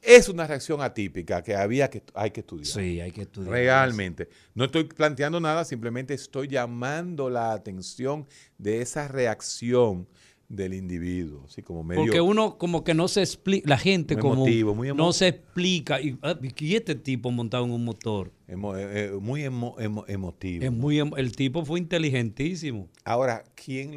Es una reacción atípica que había que hay que estudiar. Sí, hay que estudiar. Realmente. No estoy planteando nada, simplemente estoy llamando la atención de esa reacción del individuo, así como medio Porque uno como que no se explica, la gente Muy como emotivo, muy no se explica. Y, ah, ¿y este tipo montado en un motor? emo- eh, eh, muy emo- emo- emotivo. Es muy, el tipo fue inteligentísimo. Ahora, ¿quién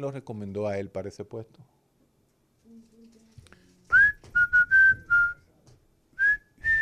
lo recomendó a él para ese puesto?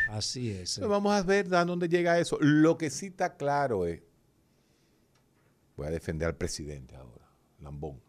Así es. Vamos a ver a dónde llega eso. Lo que sí está claro es, voy a defender al presidente ahora, Lambón.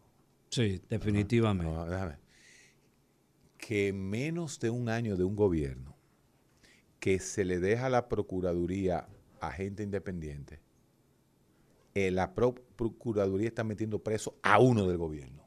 Sí, definitivamente. No, déjame. Que menos de un año de un gobierno que se le deja la Procuraduría a gente independiente, eh, la pro- Procuraduría está metiendo preso a uno del gobierno.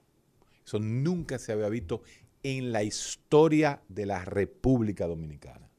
Eso nunca se había visto en la historia de la República Dominicana.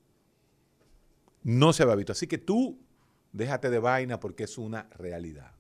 No se había visto. Así que tú déjate de vaina porque es una realidad.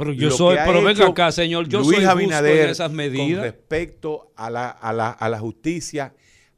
Pero yo Lo soy, pero venga acá, señor, yo Luis soy justo Abinader en esas Con medidas. respecto a la, a la- a la justicia,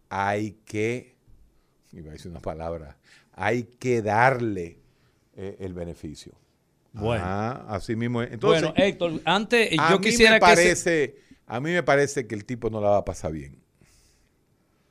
hay que, iba a decir una palabra, hay que darle eh, el beneficio. Bueno. Ajá, así mismo. es. Entonces, bueno, Héctor, antes yo quisiera que se- a mí me parece que el tipo no la va a pasar bien.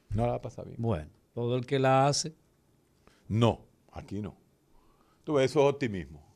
No la va a pasar bien. Bueno, todo el que la hace. No, aquí no. Tú ves, eso es optimismo.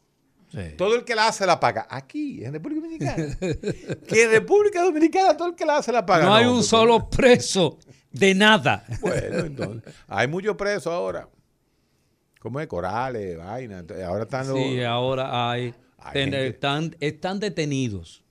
Sí. Todo el que la hace la paga. Aquí, en República Dominicana. que en República Dominicana todo el que la hace la paga. No hay un solo preso de nada. Bueno, entonces. Hay muchos presos ahora. Como de corales, vaina. Ahora están los. Sí, ahora hay. Hay ten- gente- están, están detenidos.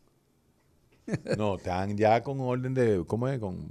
No, están ya con orden de. ¿Cómo es? Con.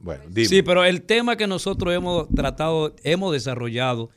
Bueno, dime. Sí, pero el tema que nosotros hemos tratado, hemos desarrollado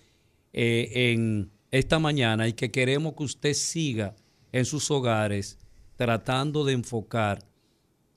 eh, en esta mañana y que queremos que usted siga en sus hogares tratando de enfocar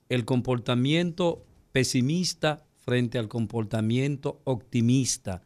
el comportamiento pesimista frente al comportamiento optimista.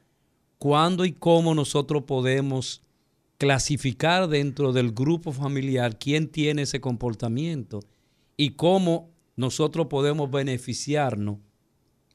¿Cuándo y cómo nosotros podemos clasificar dentro del grupo familiar quién tiene ese comportamiento y cómo nosotros podemos beneficiarnos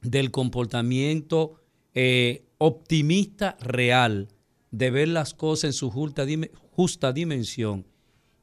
del comportamiento eh, optimista real de ver las cosas en su justa, dime- justa dimensión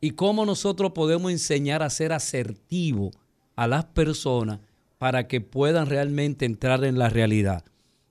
y cómo nosotros podemos enseñar a ser asertivo a las personas para que puedan realmente entrar en la realidad.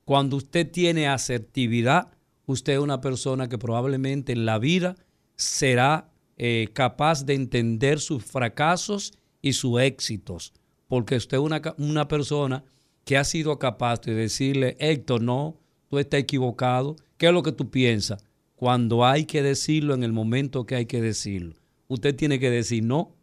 Cuando usted tiene asertividad, usted es una persona que probablemente en la vida será eh, capaz de entender sus fracasos y sus éxitos, porque usted es una, una persona que ha sido capaz de decirle, Héctor, no, tú estás equivocado, ¿qué es lo que tú piensas? Cuando hay que decirlo en el momento que hay que decirlo. Usted tiene que decir no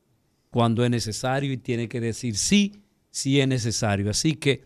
cuando es necesario y tiene que decir sí si es necesario. Así que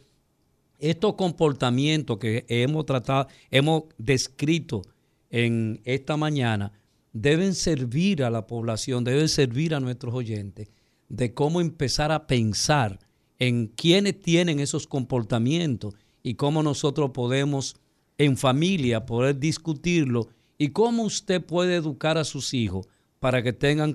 estos comportamientos que hemos tratado, hemos descrito en esta mañana, deben servir a la población, deben servir a nuestros oyentes de cómo empezar a pensar en quiénes tienen esos comportamientos y cómo nosotros podemos en familia poder discutirlo y cómo usted puede educar a sus hijos para que tengan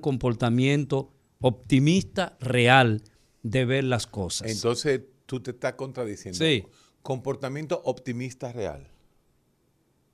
comportamiento optimista real de ver las cosas. Entonces tú te estás contradiciendo. Sí. Comportamiento optimista real.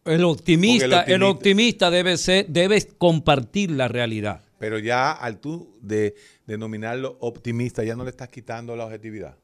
El optimista, el el optimista- optimista debe ser, debe compartir la realidad. Pero ya al tú de denominarlo optimista, ya no le estás quitando la objetividad.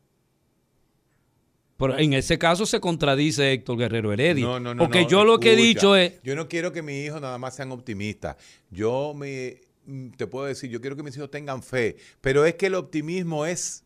Pero en ese caso se contradice Héctor Guerrero Heredia. No, no, no. porque yo lo que he dicho es, Yo no quiero que mis hijos nada más sean optimistas. Yo me mm, te puedo decir, yo quiero que mis hijos tengan fe. Pero es que el optimismo es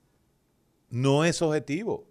no es objetivo.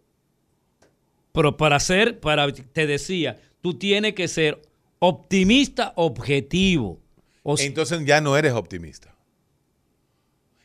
pero para ser, para, te decía, tú tienes que ser optimista objetivo. O sea, Entonces ya no eres optimista.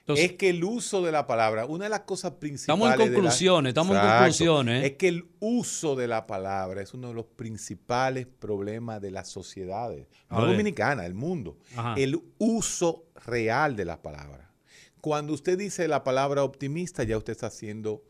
Entonces- es que el uso de la palabra, una de las cosas principales. Estamos en la- conclusiones, estamos en conclusiones. Es que el uso de la palabra es uno de los principales problemas de las sociedades, A no ver. dominicana, el mundo. Ajá. El uso real de la palabra. Cuando usted dice la palabra optimista, ya usted está siendo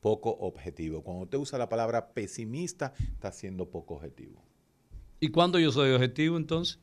poco objetivo. Cuando usted usa la palabra pesimista, está siendo poco objetivo. ¿Y cuándo yo soy objetivo entonces?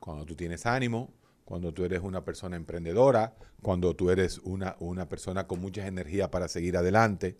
cuando tú tienes ánimo, cuando tú eres una persona emprendedora, cuando tú eres una, una persona con mucha energía para seguir adelante,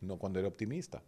no cuando eres optimista.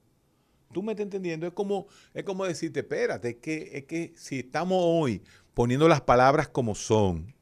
Tú me estás entendiendo, es como, es como decirte, espérate, es que, es que si estamos hoy poniendo las palabras como son,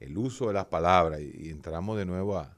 el uso de las palabras, y, entramos de nuevo a,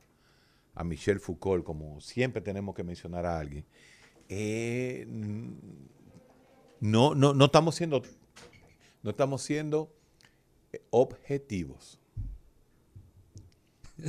a Michel Foucault, como siempre tenemos que mencionar a alguien, eh, no, no, no estamos siendo, no estamos siendo objetivos.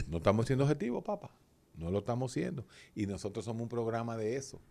No estamos siendo objetivos, papá. No lo estamos siendo. Y nosotros somos un programa de eso.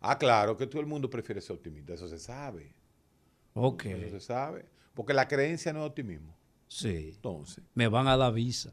Ah, claro que todo el mundo prefiere ser optimista. Eso se sabe. Ok. Eso se sabe. Porque la creencia no es optimismo. Sí. Entonces, Me van a dar visa.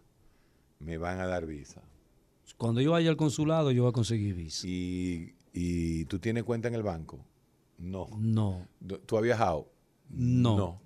me van a dar visa. Cuando yo vaya al consulado, yo voy a conseguir visa. Y, y tú tienes cuenta en el banco. No. No. ¿Tú has viajado? No.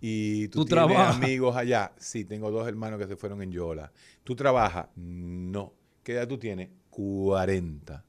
¿Y tú, ¿Tú tienes trabajas? amigos allá? Sí, tengo dos hermanos que se fueron en Yola. ¿Tú trabajas? No. ¿Qué edad tú tienes? 40.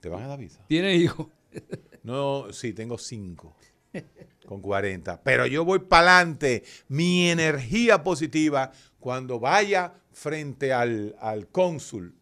¿Te van a dar visa? ¿Tiene hijo? No, sí, tengo cinco. Con 40. Pero yo voy para adelante. Mi energía positiva, cuando vaya frente al, al cónsul,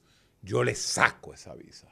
yo le saco esa visa.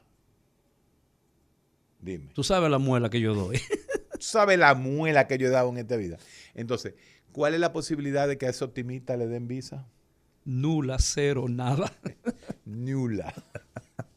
Dime. Tú sabes la muela que yo doy. Tú sabes la muela que yo he dado en esta vida. Entonces, ¿cuál es la posibilidad de que a ese optimista le den visa? Nula, cero, nada. Nula.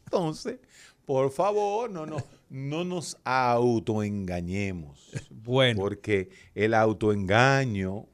Entonces, por favor, no, no, no nos autoengañemos. Bueno. Porque el autoengaño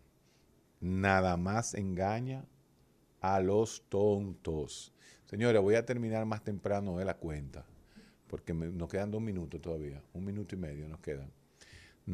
nada más engaña a los tontos. Señores, voy a terminar más temprano de la cuenta, porque me- nos quedan dos minutos todavía, un minuto y medio nos quedan.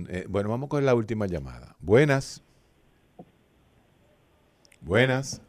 Eh, bueno, vamos con la última llamada. Buenas. Buenas.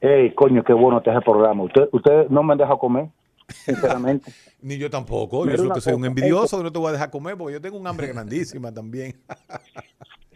Ey, coño, qué bueno está ese programa. Usted, usted no me deja comer, sinceramente. Ni yo tampoco. Yo una que soy un envidioso que no te voy a dejar comer porque yo tengo un hambre grandísima también.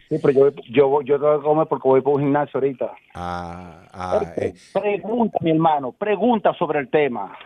Sí, pero yo, yo, yo tengo que comer porque voy por un gimnasio ahorita. Ah, ah, eh, Pregunta, mi hermano, pregunta sobre el tema.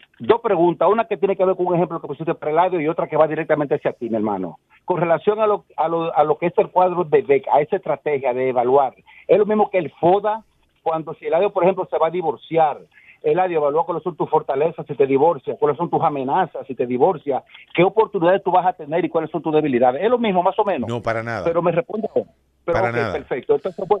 Dos preguntas, una que tiene que ver con un ejemplo que pusiste para Eladio y otra que va directamente hacia ti, mi hermano. Con relación a lo, a lo, a lo que es el cuadro de Beck, a esa estrategia de evaluar, es lo mismo que el FODA cuando si Eladio, por ejemplo, se va a divorciar. Eladio, evalúa cuáles son tus fortalezas si te divorcias, cuáles son tus amenazas si te divorcias, qué oportunidades tú vas a tener y cuáles son tus debilidades. Es lo mismo, más o menos. No, para nada. Pero me responde. Pero, Para nada. Perfecto. Entonces, voy-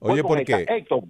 voy Oye, con ¿por qué? Héctor.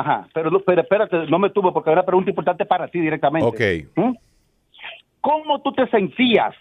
Ajá, pero, no- pero espérate, no me tuve porque hay una pregunta importante para ti directamente. Ok. ¿Mm? ¿Cómo tú te sentías,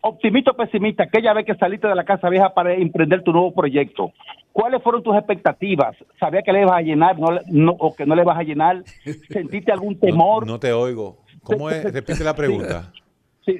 optimista o pesimista, aquella vez que saliste de la casa vieja para emprender tu nuevo proyecto? ¿Cuáles fueron tus expectativas? ¿Sabías que le ibas a llenar no, le- no- o que no le vas a llenar? ¿Sentiste algún temor? No te oigo. ¿Cómo es? Repite la pregunta. Sí,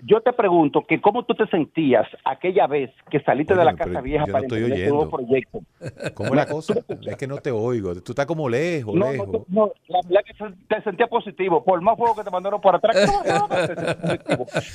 yo te pregunto que cómo tú te sentías aquella vez que saliste de la casa vieja para no estoy emprender tu nuevo oyendo. proyecto. ¿Cómo es la cosa? Es que no te oigo. Tú estás como lejos, No, lejos. no, no, la verdad que te sentía positivo. Por más fuego que te mandaron por atrás, sentías.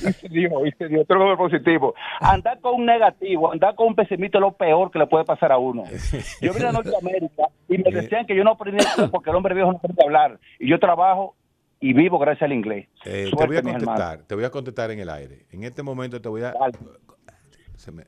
Y se dio, y se dio, otro positivo. Andar con un negativo, andar con un pesimista es lo peor que le puede pasar a uno. Yo vine a Norteamérica y me decían que yo no aprendí porque el hombre viejo no aprende a hablar. Y yo trabajo y vivo gracias al inglés. Eh, te voy a contestar, te voy a contestar en el aire. En este momento te voy a. Se me...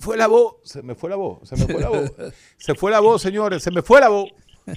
fue la voz, se me fue la voz, se me fue la voz. Se fue la voz, señores, se me fue la voz.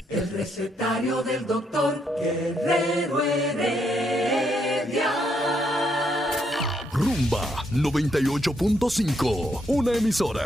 El recetario del doctor Guerrero Heredia. Rumba 98.5, una emisora